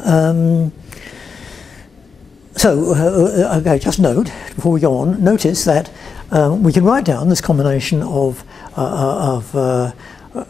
Um, so, uh, okay, just note, before we go on, notice that um, we can write down this combination of, uh, uh of, uh,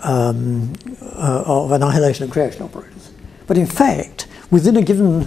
um, uh, of annihilation and creation operators. But in fact, within a given,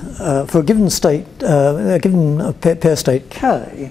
for a given state, a given pair, pair state K,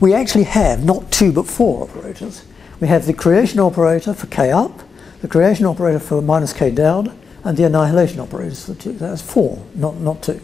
we actually have not two but four operators. We have the creation operator for K up, the creation operator for minus K down, and the annihilation operators for two. That's four, not, not two.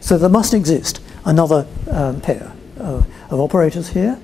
So there must exist another um, pair of operators here.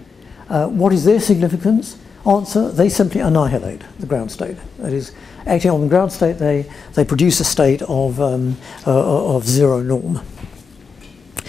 Uh, what is their significance? Answer, they simply annihilate the ground state. That is, acting on the ground state, they, they produce a state of, um, uh, of zero norm.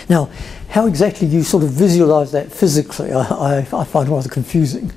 Now, how exactly you sort of visualize that physically, I, I, I find rather confusing.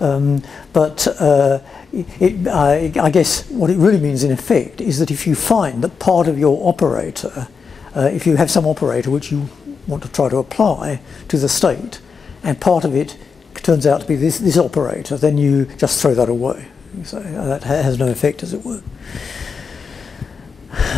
Um, but uh, it, I, I, guess what it really means in effect is that if you find that part of your operator, uh, if you have some operator which you want to try to apply to the state, and part of it turns out to be this, this operator, then you just throw that away. So uh, that has no effect, as it were.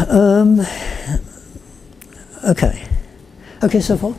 Um, okay. Okay, so far?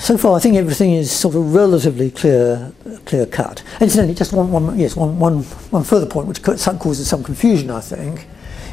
So far, I think everything is sort of relatively clear, clear cut. Incidentally, just one, one yes, one, one, one further point which causes some confusion, I think.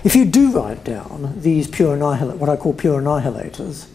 If you do write down these pure annihilators, what I call pure annihilators,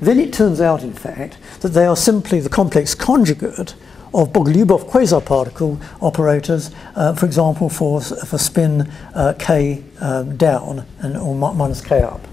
then it turns out, in fact, that they are simply the complex conjugate of Bogoliubov quasiparticle operators, uh, for example, for, for spin uh, k um, down and or minus k up.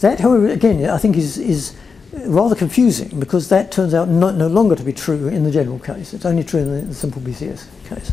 That, however, again, I think is, is rather confusing because that turns out no, no longer to be true in the general case. It's only true in the, the simple BCS case.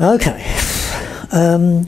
Okay. Um,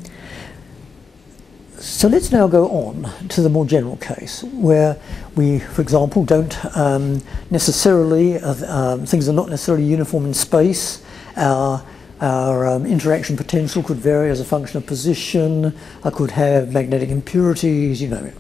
so let's now go on to the more general case where we, for example, don't um, necessarily, uh, um, things are not necessarily uniform in space. Our, our um, interaction potential could vary as a function of position. I could have magnetic impurities, you know.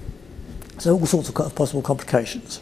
So all sorts of possible complications.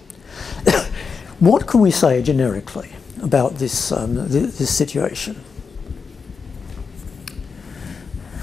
what can we say generically about this, um, th this situation?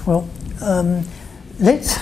Well, um, let's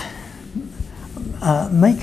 uh, make,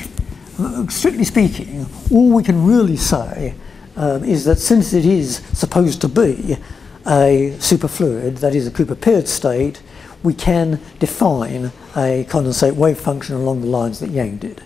strictly speaking, all we can really say um, is that since it is supposed to be a superfluid, that is a Cooper paired state, we can define a condensate wave function along the lines that Yang did.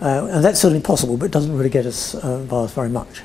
Uh, and that's certainly possible, but it doesn't really get us uh, very much.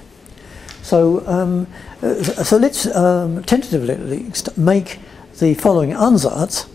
So, um, uh, so let's um, tentatively at least make the following ansatz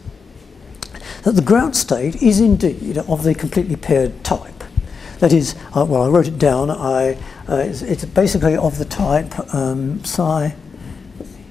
that the ground state is indeed of the completely paired type. That is, uh, well, I wrote it down. I, uh, it's, it's, basically of the type um, psi.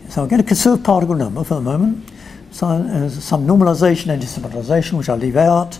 So I'll get a conserved particle number for the moment. So uh, some normalization, anti-symmetrization, which I'll leave out.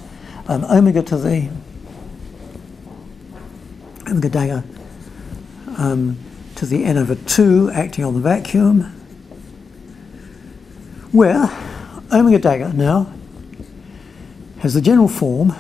Um, omega to the omega dagger um, to the n over 2 acting on the vacuum, where omega dagger now has the general form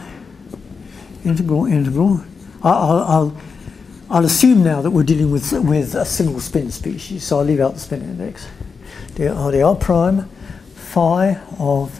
integral, integral. I'll, I'll, I'll assume now that we're dealing with, with a single spin species, so I'll leave out the spin index. dr prime phi of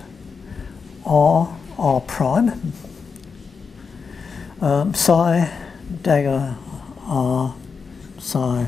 r r prime um, psi dagger R psi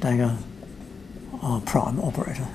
dagger R prime operator.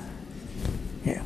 Yeah.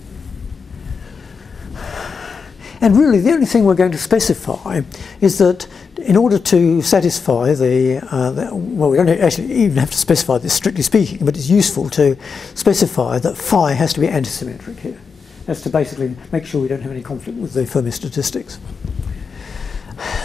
And really, the only thing we're going to specify is that in order to satisfy the, uh, the, well, we don't actually even have to specify this strictly speaking, but it's useful to specify that phi has to be antisymmetric here. That's to basically make sure we don't have any conflict with the Fermi statistics.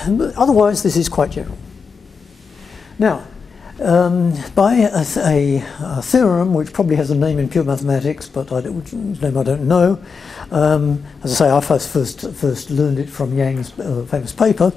Otherwise, this is quite general. Now, um, by a, a, a, theorem which probably has a name in pure mathematics, but I don't, name I don't know. Um, as I say, I first, first, first learned it from Yang's uh, famous paper.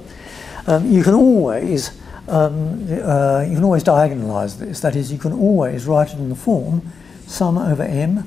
Um, you can always um, uh, you can always diagonalize this. That is, you can always write it in the form sum over m,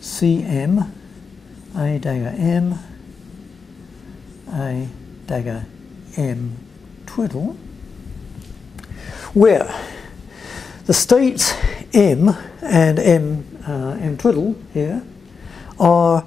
cm, a dagger m, a dagger m twiddle where the states M and M, uh, M twiddle here are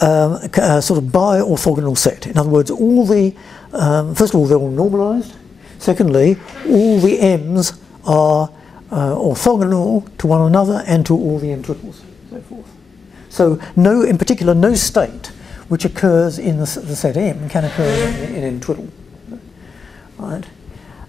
um, a sort of bi-orthogonal set. In other words, all the, um, first of all, they're all normalized. Secondly, all the M's are uh, orthogonal to one another and to all the M twiddles, so forth. So no, in particular, no state which occurs in the, the set M can occur in, in M twiddle. Right?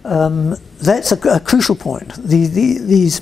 Um, that's a, a, crucial point. The, the, these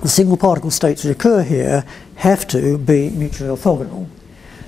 the single particle states that occur here have to be mutually orthogonal.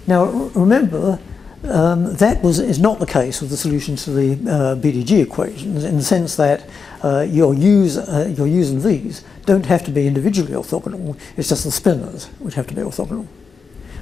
Now remember, um, that was, is not the case with the solutions to the uh, BDG equations in the sense that uh, your, U's, uh, your U's and V's don't have to be individually orthogonal, it's just the spinors which have to be orthogonal.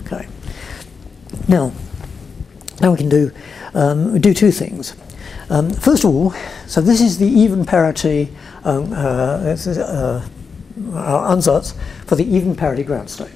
Okay. Now, now we can do, um, do two things. Um, first of all, so this is the even parity um, uh, uh, ansatz for the even parity ground state.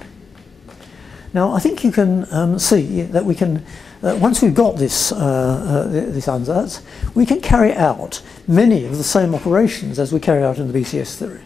Now I think you can um, see that we can, uh, once we've got this, uh, uh, this ansatz, we can carry out many of the same operations as we carry out in the BCS theory.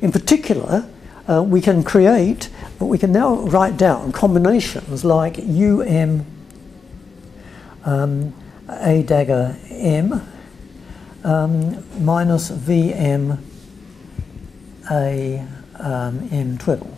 In particular, uh, we can create, but we can now write down combinations like UM um, a dagger M, um, minus Vm a um, m twiddle,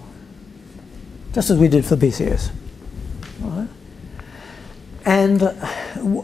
just as we did for BCS. Right? And, uh,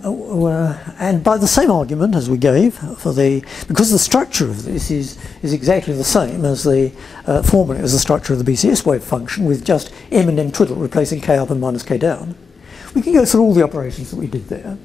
uh, and by the same argument as we gave for the, because the structure of this is, is exactly the same as the uh, formula as the structure of the BCS wave function with just m and m twiddle replacing k up and minus k down, we can go through all the operations that we did there.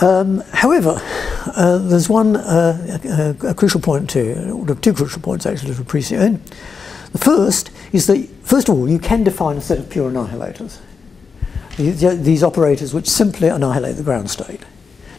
Um, however, uh, there's one uh, a, a, crucial point to, two crucial points actually to appreciate. The first is that, first of all, you can define a set of pure annihilators these operators which simply annihilate the ground state.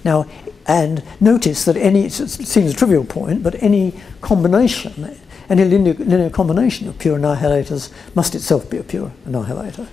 Now, and notice that any, it seems a trivial point, but any combination, any linear, linear combination of pure annihilators must itself be a pure annihilator.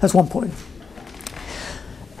That's one point.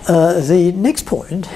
Uh, the next point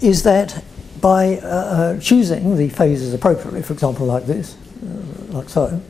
is that by uh, uh choosing the phases appropriately, for example, like this, uh, like so,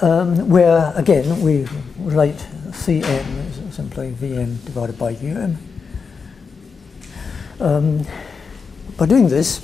um, where again we relate Cm simply Vm divided by Um. um, by doing this,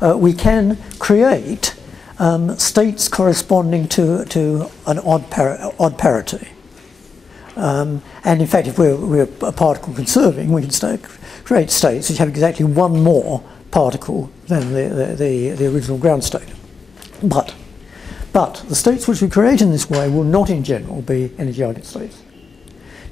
uh, we can create um, states corresponding to, to an odd, par odd parity. Um, and in fact, if we're, we're particle conserving, we can create states which have exactly one more particle than the, the, the, the original ground state. But, but the states which we create in this way will not in general be energy eigenstates.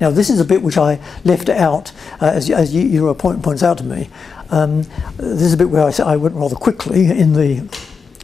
Now, this is a bit which I left out, uh, as, as you, your point points out to me. Um, this is a bit where I, I, went rather quickly in the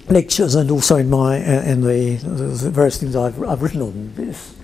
lectures and also in my uh, in the, the, various things I've, I've written on this.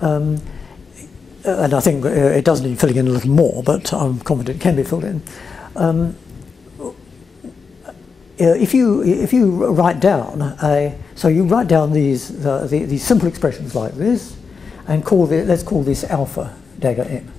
Um, and I think uh, it does need filling in a little more, but I'm confident it can be filled in. Um, uh, if you if you write down a so you write down these uh, the, these simple expressions like this, and call the, let's call this alpha dagger m.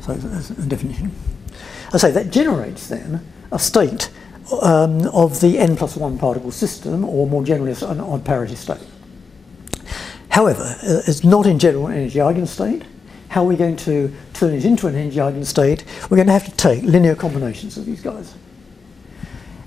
So that's a definition. I say that generates then a state um, of the n plus 1 particle system, or more generally an odd parity state. However, uh, it's not in general an energy eigenstate. How are we going to turn it into an energy eigenstate? We're going to have to take linear combinations of these guys.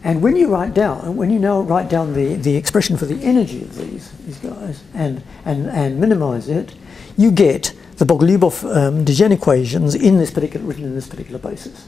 And when you write down, when you now write down the, the expression for the energy of these, these guys and, and, and minimize it, you get the Bogoliubov um, de Gennes equations in this particular, written in this particular basis.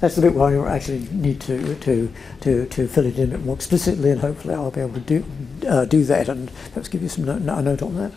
That's the bit where I actually need to, to, to, to fill it in a bit more explicitly and hopefully I'll be able to do, uh, do that and perhaps give you some no, a note on that.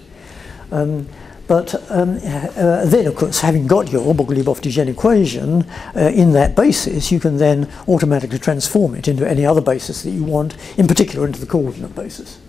Um, but um, uh, then, of course, having got your Bogoliubov-de Gennes equation uh, in that basis, you can then automatically transform it into any other basis that you want, in particular into the coordinate basis.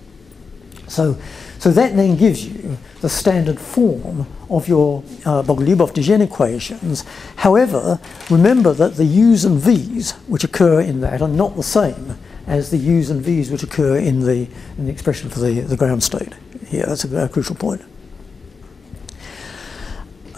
So, so that then gives you the standard form of your uh, Bogoliubov-de Gennes equations. However, remember that the u's and v's which occur in that are not the same as the u's and v's which occur in the, in the expression for the, the ground state. Here, that's a, a crucial point.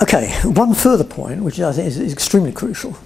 Okay, one further point, which I think is, is extremely crucial.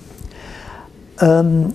Um,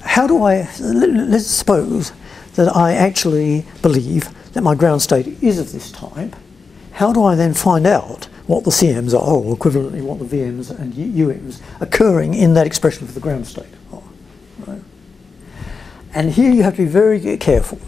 how do I, let's suppose that I actually believe that my ground state is of this type. How do I then find out what the CMs are, or equivalently what the VMs and UMs occurring in that expression for the ground state are? Right? And here you have to be very careful.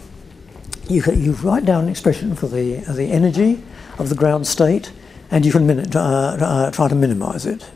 You, you write down an expression for the, the energy of the ground state and you can uh, uh, try to minimize it.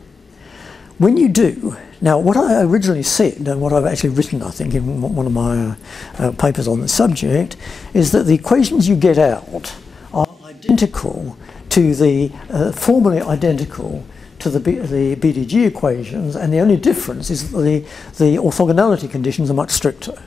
When you do, now what I originally said and what I've actually written, I think, in one of my uh, uh, papers on the subject, is that the equations you get out are identical to the, uh, formally identical to the, B, the BDG equations, and the only difference is that the, the orthogonality conditions are much stricter.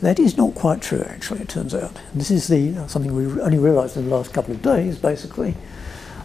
That is not quite true, actually, it turns out. And this is the, something we only realized in the last couple of days, basically.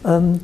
Um,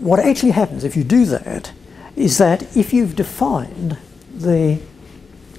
what actually happens if you do that is that if you've defined the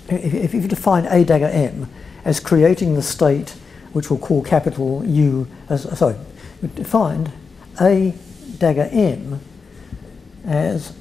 if, you define a dagger m as creating the state which we'll call capital U as sorry defined a dagger m as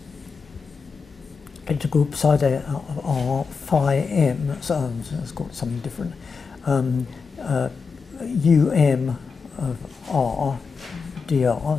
integral psi of r phi m so let's call something different um, uh, um of r dr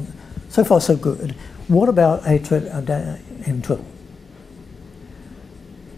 so far, so good. What about a M12?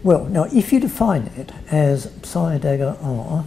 Well, now if you define it as psi dagger r,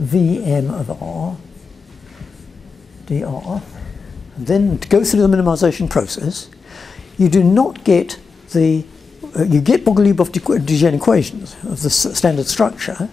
Vm of r, dr, then go through the minimization process, you do not get the, uh, you get Bogoliubov-de Gennes equations of the standard structure.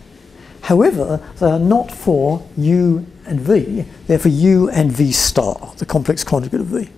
However, they are not for U and V, they're for U and V star, the complex conjugate of V.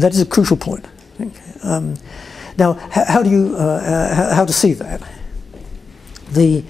That is a crucial point. Um, now, how, do you, uh, uh, how to see that? The,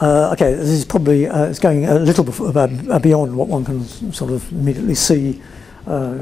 uh, okay, this is probably, uh, it's going a little bef- beyond what one can sort of immediately see uh,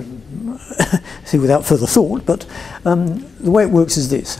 see without further thought, but um, the way it works is this.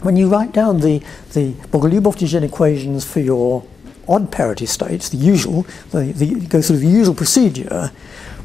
When you write down the, the Bogoliubov-de Gennes equations for your odd parity states, the usual, the, the, go through the usual procedure,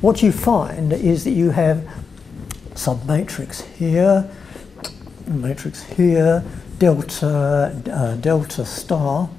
what you find is that you have submatrix here, matrix here, delta, uh, delta star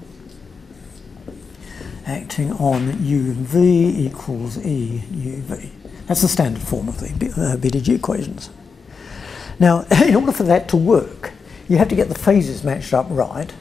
acting on UV equals E UV. That's the standard form of the uh, BDG equations. Now, in order for that to work, you have to get the phases matched up right,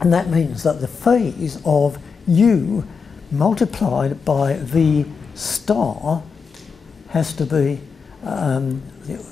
and that means that the phase of U multiplied by V star has to be um, the,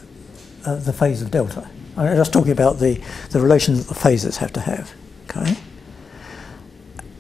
uh, the phase of delta. I'm just talking about the, the relation that the phases have to have. Okay?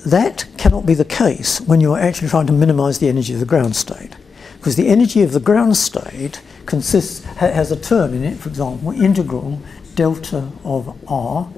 That cannot be the case when you're actually trying to minimize the energy of the ground state because the energy of the ground state consists has a term in it, for example, integral delta of r,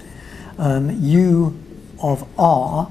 um, u of r,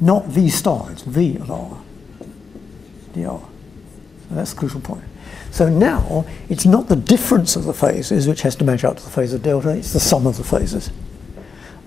not v star, it's v of r, dr. So that's the crucial point. So now it's not the difference of the phases which has to match up to the phase of delta, it's the sum of the phases.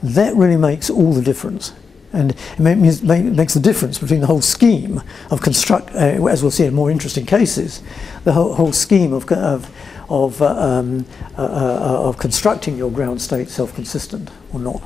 That really makes all the difference. And it makes the difference between the whole scheme of construct, uh, as we'll see in more interesting cases, the whole, whole scheme of, of, of, uh, um, uh, uh, of constructing your ground state self-consistent or not.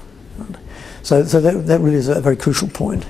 So, so that, that really is a very crucial point.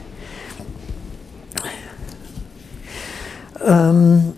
Um,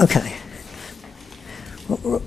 okay.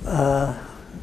Uh,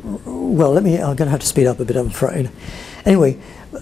well, let me, I'm going to have to speed up a bit, I'm afraid. Anyway,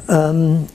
um,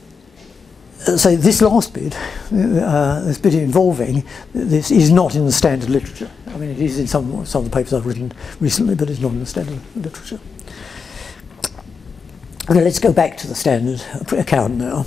so this last bit, uh, this bit involving this is not in the standard literature. I mean, it is in some some of the papers I've written recently, but it's not in the standard literature. Okay, let's go back to the standard account now.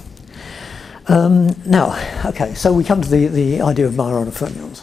Um, now, okay, so we come to the, the idea of Majorana fermions.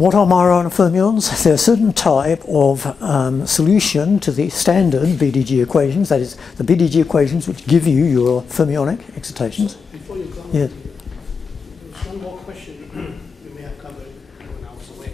What are Majorana fermions? They're a certain type of um, solution to the standard BDG equations, that is, the BDG equations which give you your fermionic excitations. Before you go, yeah. there's one more question you may have covered when I was away,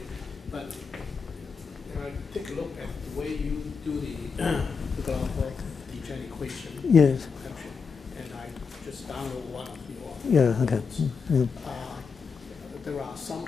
but you know, take a look at the way you do the Bogoliubov-de Gennes equation. Yes. And I just download one of your Yeah, okay. Mm. Uh, there are some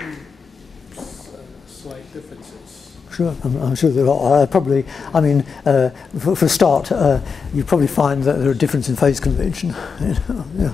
slight differences. Sure, I'm, I'm sure there are. I probably, I mean, uh, for, for, a start, uh, you probably find that there are differences in phase convention. yeah.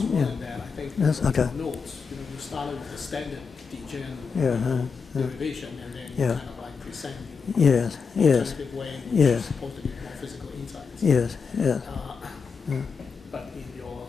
Yeah. Than that, I think yes, okay. notes, you know, you started with the standard de Gennes yeah, uh, derivation and then yeah. kind of like present yes, yes, way which yes. is supposed to be more physical insights. Yes, yes. Uh, yeah. But in your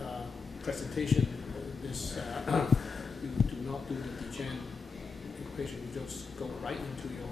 uh, presentation, this uh, you do not do the de Gennes equation, you just go right into your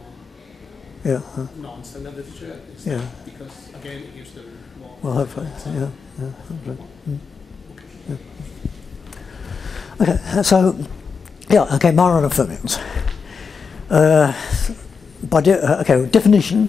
yeah. Non-standard literature. Yeah. Because again, it gives the more. Well, hopefully, yeah, yeah, hopefully. Mm. Okay. Okay, so, yeah, okay, fermions. Uh, by de uh, okay, definition,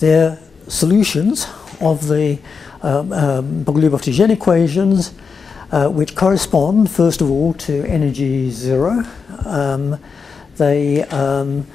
they're solutions of the um, um, Bogoliubov-de Gennes equations, uh, which correspond, first of all, to energy zero. Um, they, um,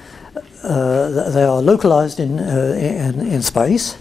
they are localized in, uh, in, in space,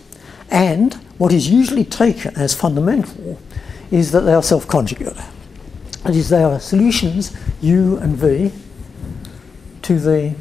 and what is usually taken as fundamental is that they are self-conjugate. That is, they are solutions U and V to the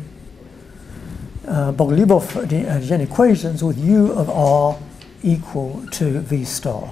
uh, Bogoliubov-de Gennes equations with U of R equal to V star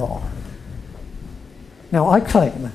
R. Now I claim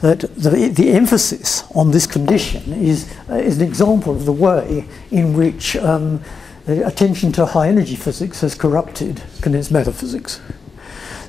that the, the emphasis on this condition is, uh, is an example of the way in which um, the attention to high energy physics has corrupted condensed matter physics.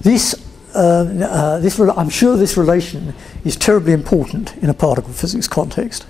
This, uh, uh, this I'm sure this relation is terribly important in a particle physics context.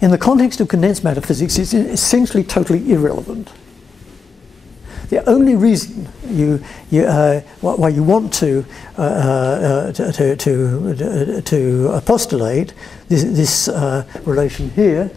In the context of condensed matter physics, it's essentially totally irrelevant. The only reason you, you uh, why you want to, uh, uh, to, to, to, postulate this, this uh, relation here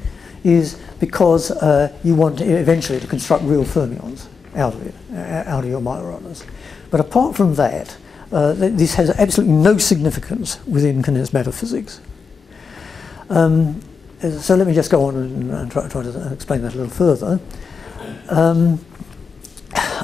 is because uh, you want eventually to construct real fermions out of it, uh, out of your Majoranas. But apart from that, this has absolutely no significance within condensed matter physics. Um, so let me just go on and, and try, try, to explain that a little further. Um,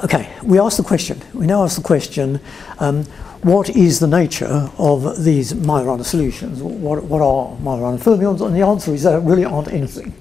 okay, we asked the question, we now ask the question, um, what is the nature of these Majorana solutions? What, what are Majorana fermions? And the answer is there really aren't anything.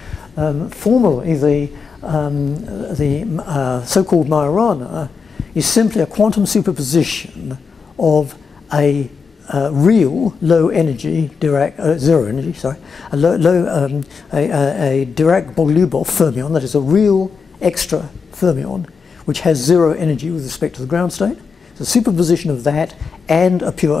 Um, formally, the, um, the uh, so-called Majorana is simply a quantum superposition of a uh, real low energy Dirac uh, zero energy sorry a low, low um, a, a, a Dirac-Bogoliubov fermion that is a real extra fermion which has zero energy with respect to the ground state. It's a superposition of that and a pure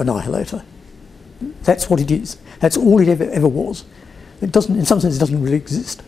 annihilator. That's what it is. That's all it ever, ever was. It doesn't, in some sense, it doesn't really exist.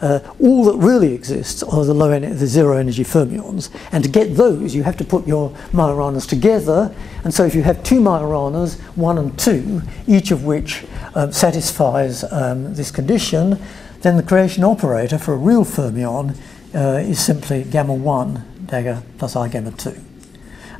Uh, all that really exists are the low the zero energy fermions, and to get those, you have to put your Majoranas together. And so, if you have two Majoranas, one and two, each of which um, satisfies um, this condition, then the creation operator for a real fermion uh, is simply gamma 1 dagger plus i gamma 2.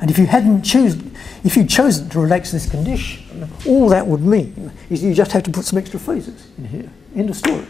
And if you hadn't chosen, if you'd chosen to relax this condition, all that would mean is you just have to put some extra phasors in here. End of story.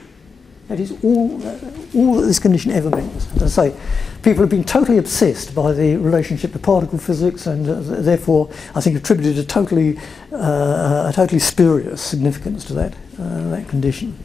That is all, uh, all that this condition ever means. As I say, people have been totally obsessed by the relationship to particle physics and uh, therefore I think attributed a totally, uh, a totally spurious significance to that, uh, that condition.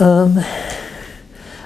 Um,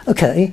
okay,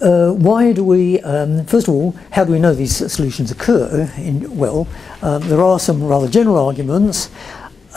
uh, why do we, um, first of all, how do we know these solutions occur? In, well, um, there are some rather general arguments.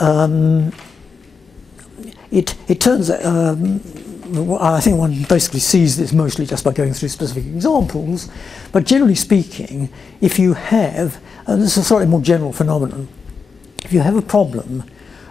Um, it, it turns out, um, I think one basically sees this mostly just by going through specific examples, but generally speaking, if you have, and this is a slightly more general phenomenon, if you have a problem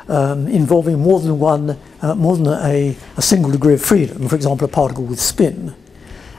um, involving more than one, uh, more than a, a single degree of freedom, for example, a particle with spin,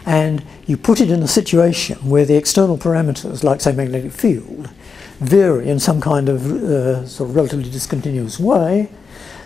and you put it in a situation where the external parameters, like say magnetic field, vary in some kind of uh, sort of relatively discontinuous way,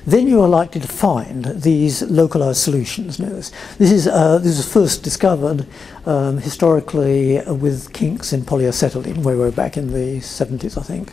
then you are likely to find these localized solutions. This is, uh, this was first discovered um, historically with kinks in polyacetylene, way, way back in the 70s, I think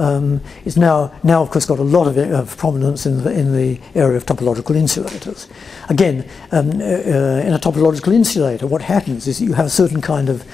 um, is now, now of course got a lot of, of prominence in the, in the area of topological insulators. Again, um, uh, uh, in a topological insulator, what happens is that you have a certain kind of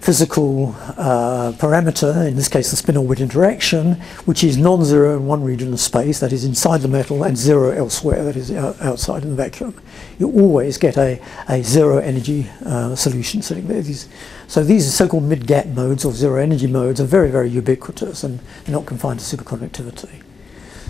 physical uh, parameter, in this case the spin-orbit interaction, which is non-zero in one region of space, that is inside the metal, and zero elsewhere, that is outside in the vacuum. You always get a, a zero energy uh, solution sitting there. These, so these so-called mid-gap modes or zero energy modes are very, very ubiquitous and they're not confined to superconductivity.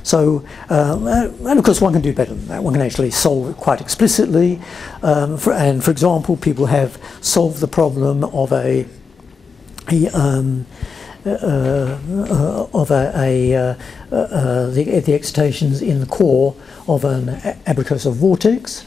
So, uh, and of course one can do better than that. One can actually solve it quite explicitly. Um, for, and for example, people have solved the problem of a, a um, uh, uh, of a, a uh, uh, the, the, excitations in the core of an Abrikosov vortex.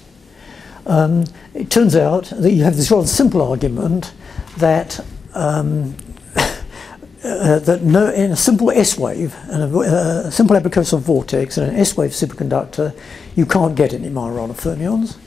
Um, it turns out that you have this rather simple argument that um, uh, that no, in a simple S wave, and a, uh, simple Abrikosov vortex, and an S wave superconductor, you can't get any Majorana fermions.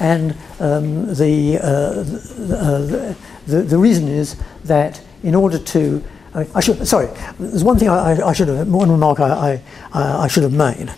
And um, the, uh, the, the, the, reason is that in order to, I, I should, sorry, there's one thing I, I, should have, one remark I, I, I should have made.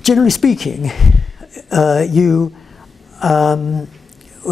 Generally speaking, uh, you, um,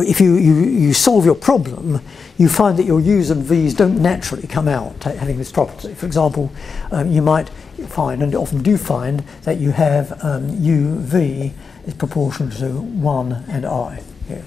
if you, you, you solve your problem, you find that your U's and V's don't naturally come out having this property. For example, um, you might find, and often do find, that you have um, UV is proportional to 1 and I here.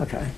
Okay.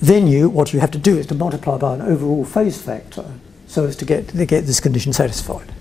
Then you, what you have to do is to multiply by an overall phase factor so as to get, to get this condition satisfied.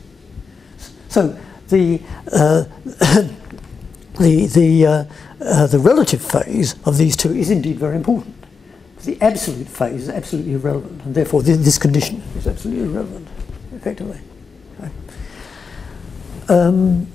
So the, uh, the, the, uh, uh, the relative phase of these two is indeed very important. The absolute phase is absolutely irrelevant, and therefore this, this condition is absolutely irrelevant, effectively. Okay. Um,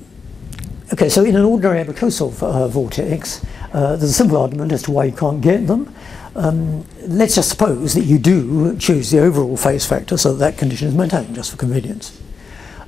okay, so in an ordinary Abrikosov uh, vortex, uh, there's a simple argument as to why you can't get them. Um, let's just suppose that you do choose the overall phase factor so that, that condition is maintained, just for convenience.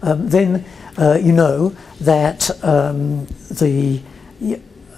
Um, then uh, you know that um, the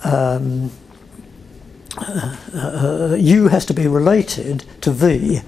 um, uh, U has to be related to V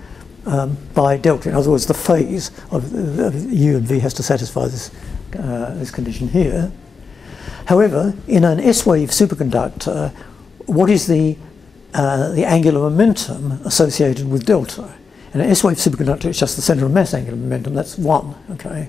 um, by delta. In other words, the phase of, of, U and V has to satisfy this, uh, this condition here. However, in an S-wave superconductor, what is the, uh, the angular momentum associated with delta? In an S-wave superconductor, it's just the center of mass angular momentum, that's one, okay?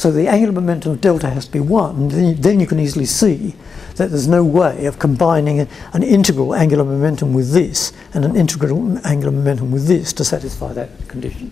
So the angular momentum of delta has to be 1. Then you, then you can easily see that there's no way of combining an integral angular momentum with this and an integral angular momentum with this to satisfy that condition.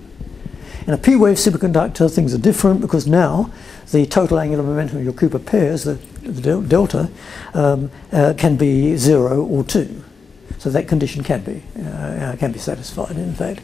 In a p-wave superconductor, things are different because now the total angular momentum of your Cooper pairs, the, the delta, um, uh, can be 0 or 2. So that condition can be, uh, can be satisfied, in fact.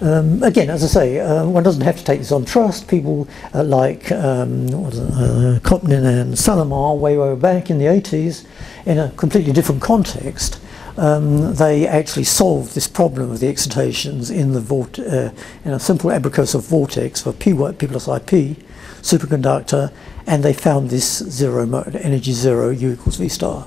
Um, again, as I say, uh, one doesn't have to take this on trust. People uh, like um, uh, and Salomaa, way, way back in the 80s, in a completely different context, um, they actually solved this problem of the excitations in the uh, in a simple Abrikosov vortex for P, P plus IP superconductor, and they found this zero mode, energy zero, U equals V star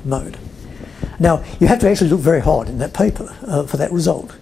mode. Now, you have to actually look very hard in that paper uh, for that result.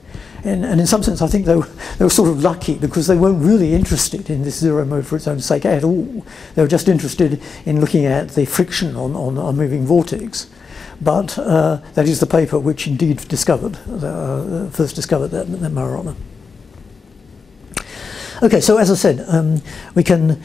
And, and, in some sense, I think they were, they were sort of lucky because they weren't really interested in this zero mode for its own sake at all. They were just interested in looking at the friction on, on a moving vortex. But uh, that is the paper which indeed discovered, uh, first discovered that, that Majorana. Okay, so as I said, um, we can,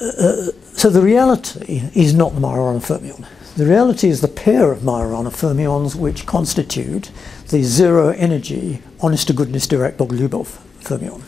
uh, uh so the reality is not the Majorana fermion. The reality is the pair of Majorana fermions which constitute the zero energy, honest to goodness Dirac Bogoliubov fermion.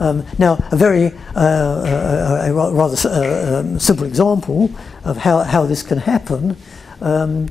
Um, now, a very uh, uh, a rather uh, um, simple example of how, how this can happen. Um,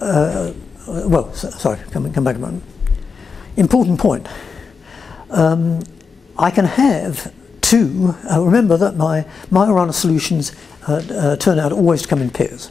uh, well, so, sorry, come, come back a moment. Important point. Um, I can have two. Uh, remember that my Majorana solutions uh, turn out always to come in pairs.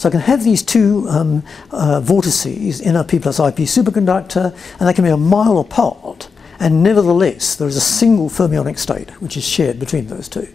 So I can have these two um, uh, vortices in a P plus IP superconductor, and they can be a mile apart, and nevertheless there is a single fermionic state which is shared between those two.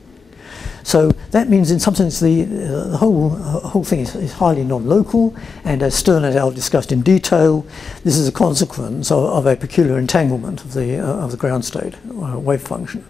So that means in some sense the, uh, the whole, uh, whole thing is, is highly non-local and as Stern et al. discussed in detail, this is a consequence of, of a peculiar entanglement of the, uh, of the ground state uh, wave function.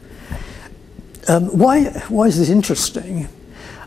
Um, why, why is this interesting?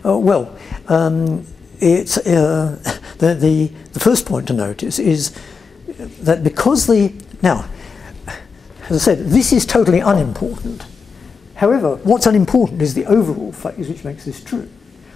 Uh, well, um, it's, uh, the, the, the first point to notice is that because the, now, as I said, this is totally unimportant. However, what's unimportant is the overall phase which makes this true.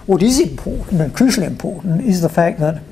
What is important and crucially important is the fact that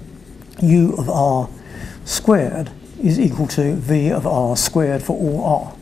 u of r squared is equal to v of r squared for all r.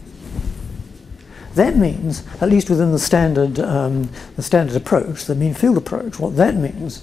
That means, at least within the standard, um, the standard approach, the mean field approach, what that means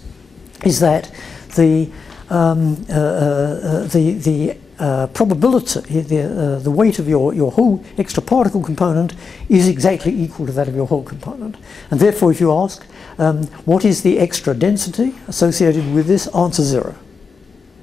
is that the um, uh, uh, uh, the the uh, probability, the, uh, the weight of your, your whole extra particle component is exactly equal to that of your hole component. And therefore, if you ask, um, what is the extra density associated with this, answer zero.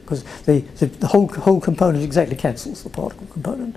Because the, the, the hole, hole component exactly cancels the particle component.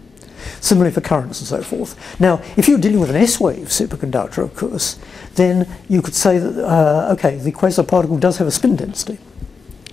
Similarly for currents and so forth. Now, if you're dealing with an S-wave superconductor, of course, then you could say that, uh, okay, the quasiparticle does have a spin density.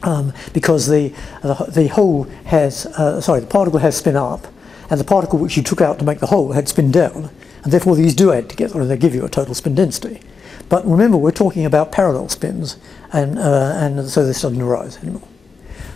Um, because the, the, the hole has, uh, sorry, the particle has spin up, and the particle which you took out to make the hole had spin down, and therefore these do add together and they give you a total spin density. But remember, we're talking about parallel spins, and, uh, and so this doesn't arise anymore.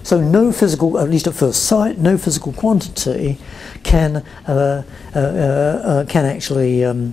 So no physical, at least at first sight, no physical quantity can uh, uh, uh, can actually um,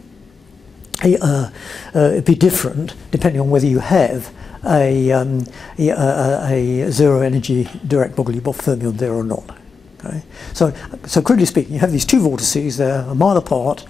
be different depending on whether you have a, um, a, a, zero energy Dirac Bogoliubov fermion there or not. Okay? So, so crudely speaking, you have these two vortices, they're a mile apart.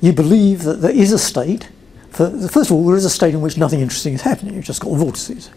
You believe that there is a state for, first of all, there is a state in which nothing interesting is happening. You've just got vortices.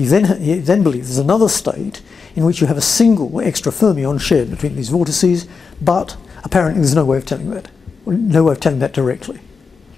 You then, you then believe there's another state in which you have a single extra fermion shared between these vortices, but apparently there's no way of telling that. No way of telling that directly.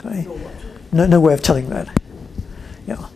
Okay? No, no way of telling that. Yeah.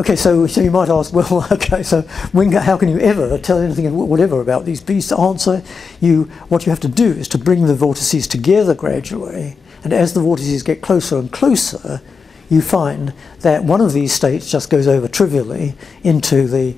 Okay, so, so you might ask, well, okay, so when, how can you ever tell anything whatever about these beasts? Answer, you, what you have to do is to bring the vortices together gradually, and as the vortices get closer and closer, you find that one of these states just goes over trivially into the,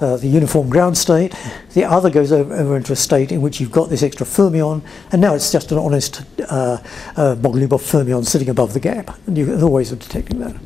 uh, the uniform ground state, the other goes over, over, into a state in which you've got this extra fermion, and now it's just an honest uh, uh, Bogoliubov fermion sitting above the gap, and you, there are ways of detecting that.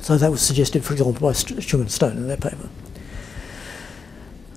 So that was suggested, for example, by Chung and Stone in their paper.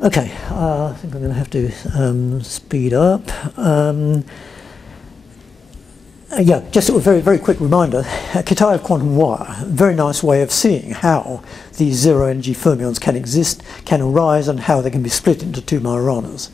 Okay, uh, I think I'm going to have to um, speed up. Um, uh, yeah, just a very, very quick reminder, a Kitaev quantum wire, very nice way of seeing how these zero energy fermions can exist, can arise, and how they can be split into two Majoranas.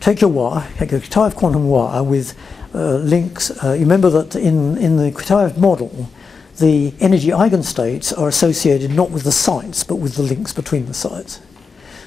Take your wire, take a Kitaev quantum wire with uh, links. Uh, you remember that in, in the Kitaev model, the energy eigenstates are associated not with the sites, but with the links between the sites.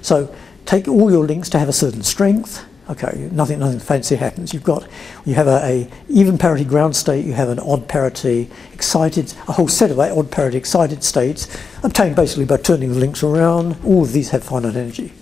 So take all your links to have a certain strength, Okay, nothing, nothing fancy happens. You've got, you have a, a, even parity ground state, you have an odd parity excited, a whole set of odd parity excited states obtained basically by turning the links around. All of these have finite energy.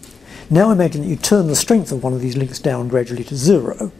Now imagine that you turn the strength of one of these links down gradually to zero.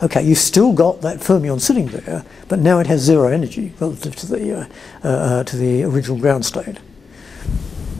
Okay, you've still got that fermion sitting there, but now it has zero energy relative to the, uh, uh, to the original ground state.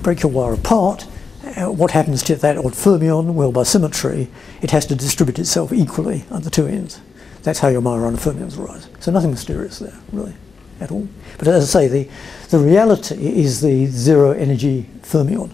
Break your wire apart, what happens to that odd fermion? Well, by symmetry, it has to distribute itself equally at the two ends. That's how your Majorana fermions arise. So nothing mysterious there, really, at all. But as I say, the, the reality is the zero energy fermion,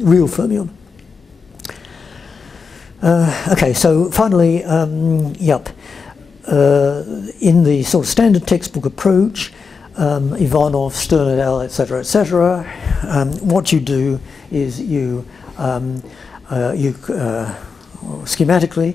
real fermion. Uh, okay, so finally, um, yep, uh, in the sort of standard textbook approach, um, Ivanov, Stern et al., etc., etc., um, what you do is you, um, uh, you uh, schematically,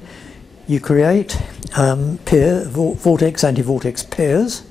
you create um, pair, vortex, anti-vortex pairs.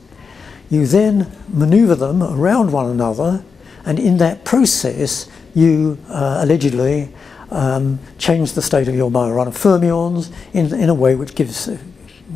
You then maneuver them around one another, and in that process, you uh, allegedly um, change the state of your Majorana fermions in, in a way which gives,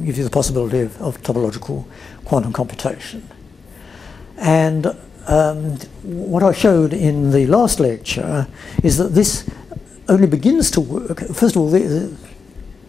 gives you the possibility of, of topological quantum computation. And um, what I showed in the last lecture is that this only begins to work. First of all, the,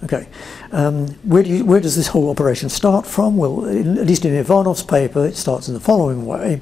okay, um, where, do you, where, does this whole operation start from? Well, in, at least in Ivanov's paper, it starts in the following way.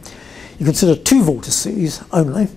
You consider two vortices only,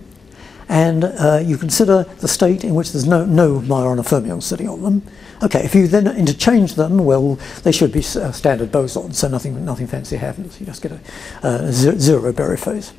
and uh, you consider the state in which there's no, no Majorana fermions sitting on them. Okay, if you then interchange them, well, they should be uh, standard bosons, so nothing, nothing fancy happens. You just get a, a zero Berry phase.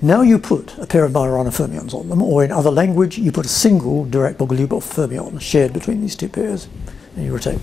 Now you put a pair of Majorana fermions on them, or in other language, you put a single Dirac-Bogoliubov fermion shared between these two pairs, and you rotate.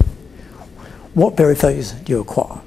What Berry phase do you acquire?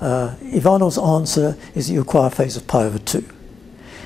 Uh, Ivanov's answer is that you acquire a phase of pi over 2.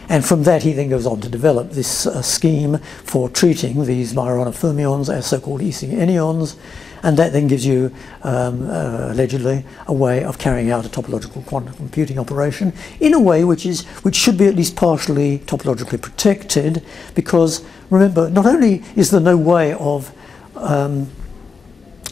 And from that, he then goes on to develop this uh, scheme for treating these Majorana fermions as so-called Ising anyons, and that then gives you, um, uh, allegedly, a way of carrying out a topological quantum computing operation in a way which is which should be at least partially topologically protected, because remember, not only is there no way of um,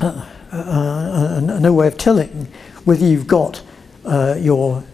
uh, uh, uh no way of telling whether you've got uh, your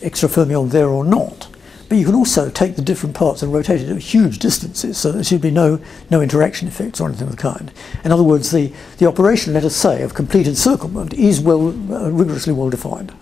extra fermion there or not, but you can also take the different parts and rotate it at huge distances, so there should be no, no interaction effects or anything of the kind. In other words, the, the operation, let us say, of complete encirclement is well, uh, rigorously well defined.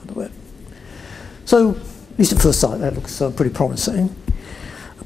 So, at least at first sight, that looks uh, pretty promising.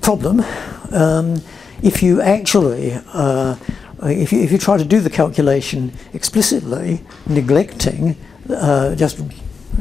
Problem, um, if you actually, uh, if, you, if you try to do the calculation explicitly, neglecting uh, just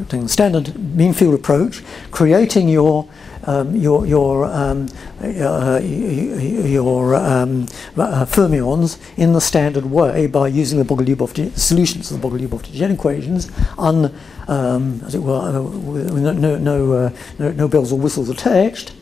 the standard mean field approach, creating your um, your your um, uh, your um, uh, fermions in the standard way by using the Bogoliubov solutions of the Bogoliubov equations, un, um, as it were, uh, no no, uh, no, no bells or whistles attached.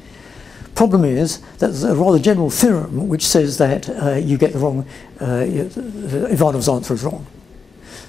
Problem is that there's a rather general theorem which says that uh, you get the wrong, uh, Ivanov's answer is wrong.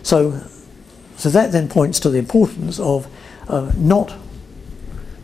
So, so that then points to the importance of uh, not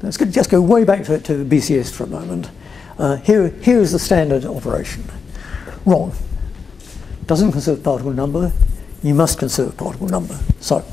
let's just go way back to, to BCS for a moment. Uh, here, here is the standard operation. Wrong. Doesn't conserve particle number. You must conserve particle number. So,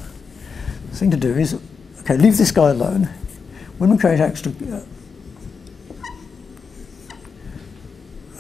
the thing to do is, okay, leave this guy alone. When we create extra, uh,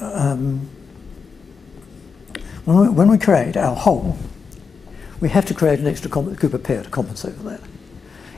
um, when we, when we create our hole, we have to create an extra Cooper pair to compensate for that.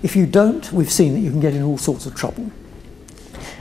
If you don't, we've seen that you can get in all sorts of trouble.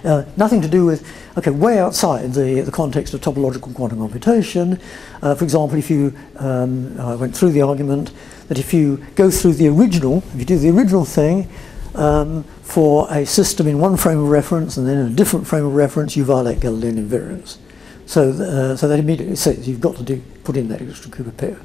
Uh, nothing to do with, okay, way outside the, the context of topological quantum computation. Uh, for example, if you, um, I went through the argument that if you go through the original, if you do the original thing um, for a system in one frame of reference and then in a different frame of reference, you violate Galilean invariance. So, uh, so that immediately says you've got to do, put in that extra Cooper pair.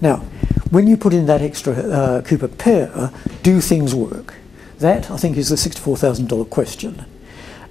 Now, when you put in that extra uh, Cooper pair, do things work? That, I think, is the $64,000 question.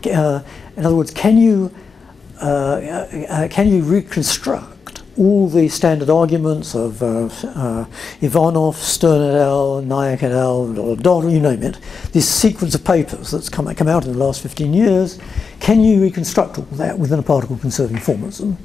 Uh, in other words, can you, uh, uh, can you reconstruct all the standard arguments of uh, uh, Ivanov, Stern et al., Nayak et al., Dot, you name it, this sequence of papers that's come, come out in the last 15 years, can you reconstruct all that within a particle conserving formalism?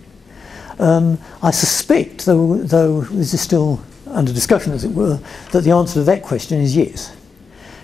Um, I suspect, though, though this is still under discussion as it were, that the answer to that question is yes.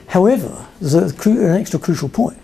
However, there's an extra crucial point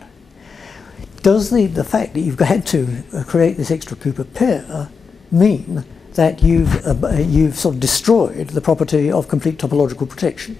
does the, the fact that you've had to uh, create this extra Cooper pair mean that you've, uh, you've sort of destroyed the property of complete topological protection?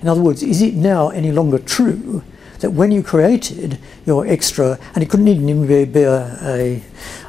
In other words, is it now any longer true that when you created your extra, and it couldn't even be, be a, a,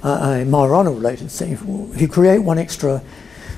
a Majorana related thing, if you create one extra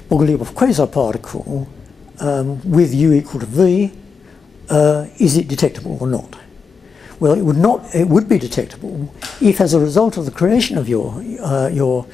Bogoliubov quasiparticle um, with u equal to v, uh, is it detectable or not? Well, it would not. It would be detectable if, as a result of the creation of your uh, your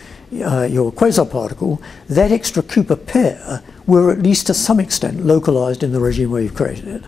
uh, your quasiparticle, that extra Cooper pair were at least to some extent localized in the regime where you've created it.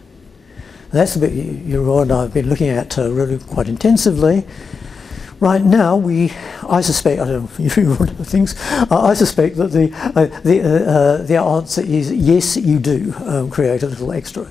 That's the bit you and I have been looking at uh, really quite intensively. Right now, we, I suspect, I don't know if you want things, uh, I suspect that the, uh, the, uh, uh, the answer is yes, you do um, create a little extra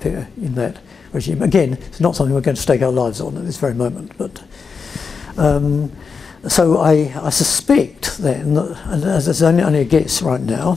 pair in that regime. Again, it's not something we're going to stake our lives on at this very moment, but um, so I, I, suspect then, that, as it's only, only, a guess right now,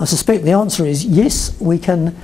I suspect the answer is yes, we can.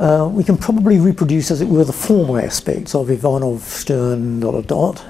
Uh, we can probably reproduce, as it were, the formal aspects of Ivanov, Stern, dot, dot,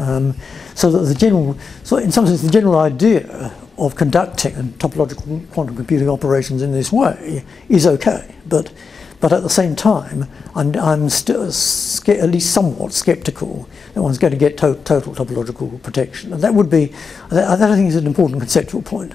um, so that the general, so in some sense, the general idea of conducting topological quantum computing operations in this way is okay, but but at the same time, I'm, I'm still at least somewhat sceptical that one's going to get to total topological protection. And that would be, that, that I think is an important conceptual point.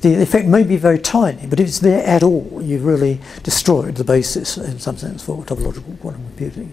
The effect may be very tiny, but if it's there at all, you've really destroyed the basis, in some sense, for topological quantum computing.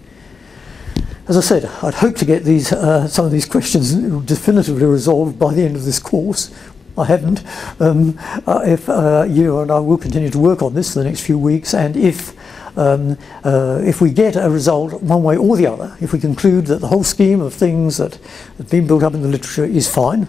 As I said, I'd hope to get these, uh, some of these questions definitively resolved by the end of this course. I haven't. Um, uh, if uh, you and I will continue to work on this for the next few weeks, and if um, uh, if we get a result one way or the other, if we conclude that the whole scheme of things that have been built up in the literature is fine,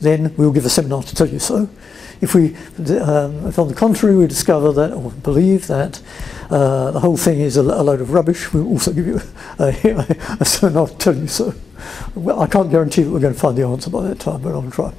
then we'll give a seminar to tell you so. If we, um, if on the contrary, we discover that or believe that uh, the whole thing is a, a, load of rubbish, we'll also give you a, a, a seminar to tell you so. Well, I can't guarantee that we're going to find the answer by that time, but I'll try.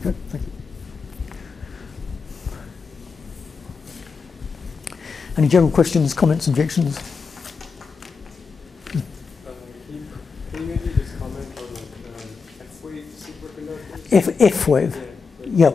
Okay, thank you. Any general questions, comments, objections? Superconductors? F, F-wave? Yeah.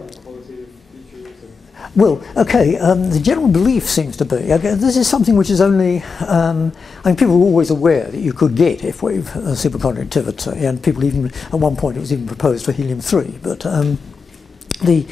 Well, okay, um, the general belief seems to be, okay, this is something which is only, um, I mean, people were always aware that you could get F-wave uh, superconductivity, and people even, at one point it was even proposed for helium-3, but um, the,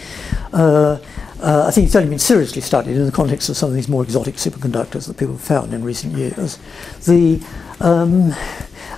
uh, uh, I think it's only been seriously studied in the context of some of these more exotic superconductors that people have found in recent years. The, um,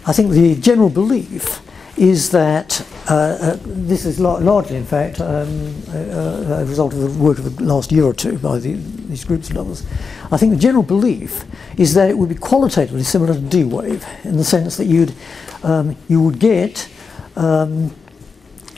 I think the general belief is that uh, uh, this is largely, in fact, um, a, a, result of the work of the last year or two by the, these groups and others. I think the general belief is that it would be qualitatively similar to D-wave in the sense that you'd um, you would get, um,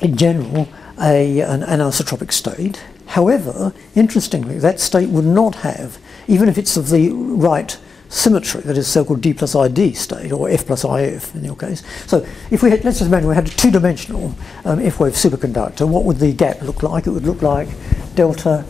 in general, a, an anisotropic state However, interestingly, that state would not have, even if it's of the right symmetry, that is so-called D plus ID state, or F plus IF in your case. So if we had, let's just imagine we had a two-dimensional um, F-wave superconductor, what would the gap look like? It would look like delta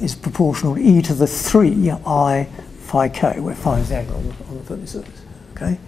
is proportional to e to the 3 i phi k, where phi is the angle on the, on the Fermi surface. Okay?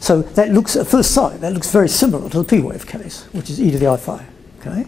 So that looks, at first sight, that looks very similar to the p-wave case, which is e to the i phi. Okay?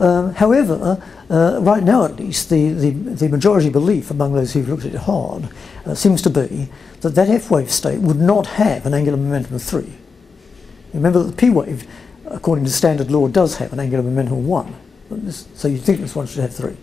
Um, however, uh, right now at least, the, the, the, majority belief among those who've looked at it hard uh, seems to be that that F-wave state would not have an angular momentum of 3. Remember that the P-wave, according to standard law, does have an angular momentum of 1. This, so you think this one should have 3.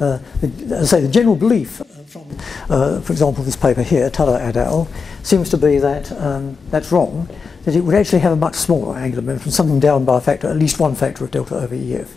Uh, the, I say, the general belief from, uh, for example, this paper here, Tada et al., seems to be that um, that's wrong, that it would actually have a much smaller angular momentum, something down by a factor, at least one factor of delta over EF.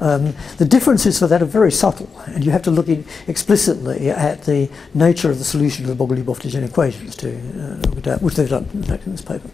Um, the differences for that are very subtle, and you have to look explicitly at the nature of the solution to the Bogoliubov-de Gennes equations to uh, which they've done in, fact, in this paper.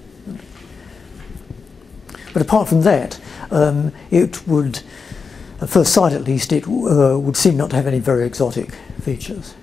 But apart from that, um, it would at first sight at least, it uh, would seem not to have any very exotic features.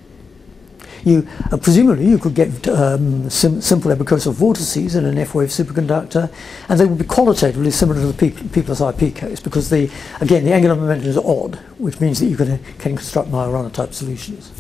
You, uh, presumably you could get um, sim simple Abrikosov vortices in an F-wave superconductor and they would be qualitatively similar to the P, P plus IP case because the, again the angular momentum is odd which means that you can, can construct Majorana type solutions.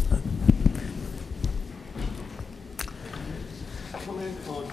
Comment on,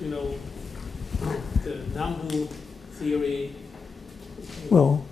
you know, the Nambu theory well, versus the EGG.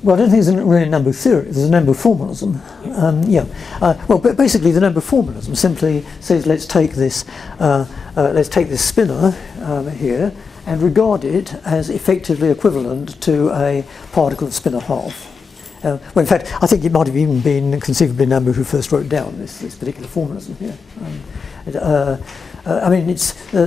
Well, I don't think there's really a Nambu theory. There's a Nambu formalism. Um, yeah. Uh, well, but basically, the Nambu formalism simply says let's take this, uh, uh, let's take this spinor um, here and regard it as effectively equivalent to a particle spinor half. Uh, well, in fact, I think it might have even been conceivably Nambu who first wrote down this, this particular formalism here. Um, it, uh, uh, I mean, it's uh,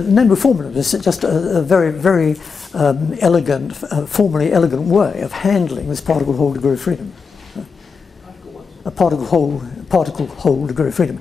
Nambu formalism is just a, a very, very um, elegant, uh, formally elegant way of handling this particle hole degree of freedom. A particle hole, particle hole degree of freedom.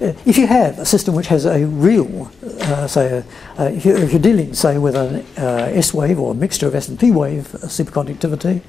Uh, if you have a system which has a real, uh, say, if, you're, if, you're, dealing, say, with an S wave or a mixture of S and P wave superconductivity,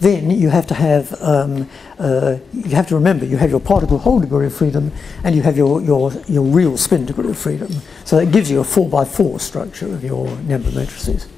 then you have to have, um, uh, you have to remember, you have your particle hole degree of freedom and you have your, your, your real spin degree of freedom. So that gives you a 4 by 4 structure of your Nambu matrices.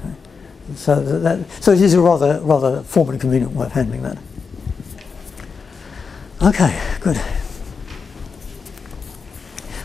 Okay. So, that, so it is a rather, rather and convenient way of handling that. Okay, good.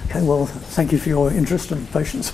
Okay, well, thank you for your interest and patience.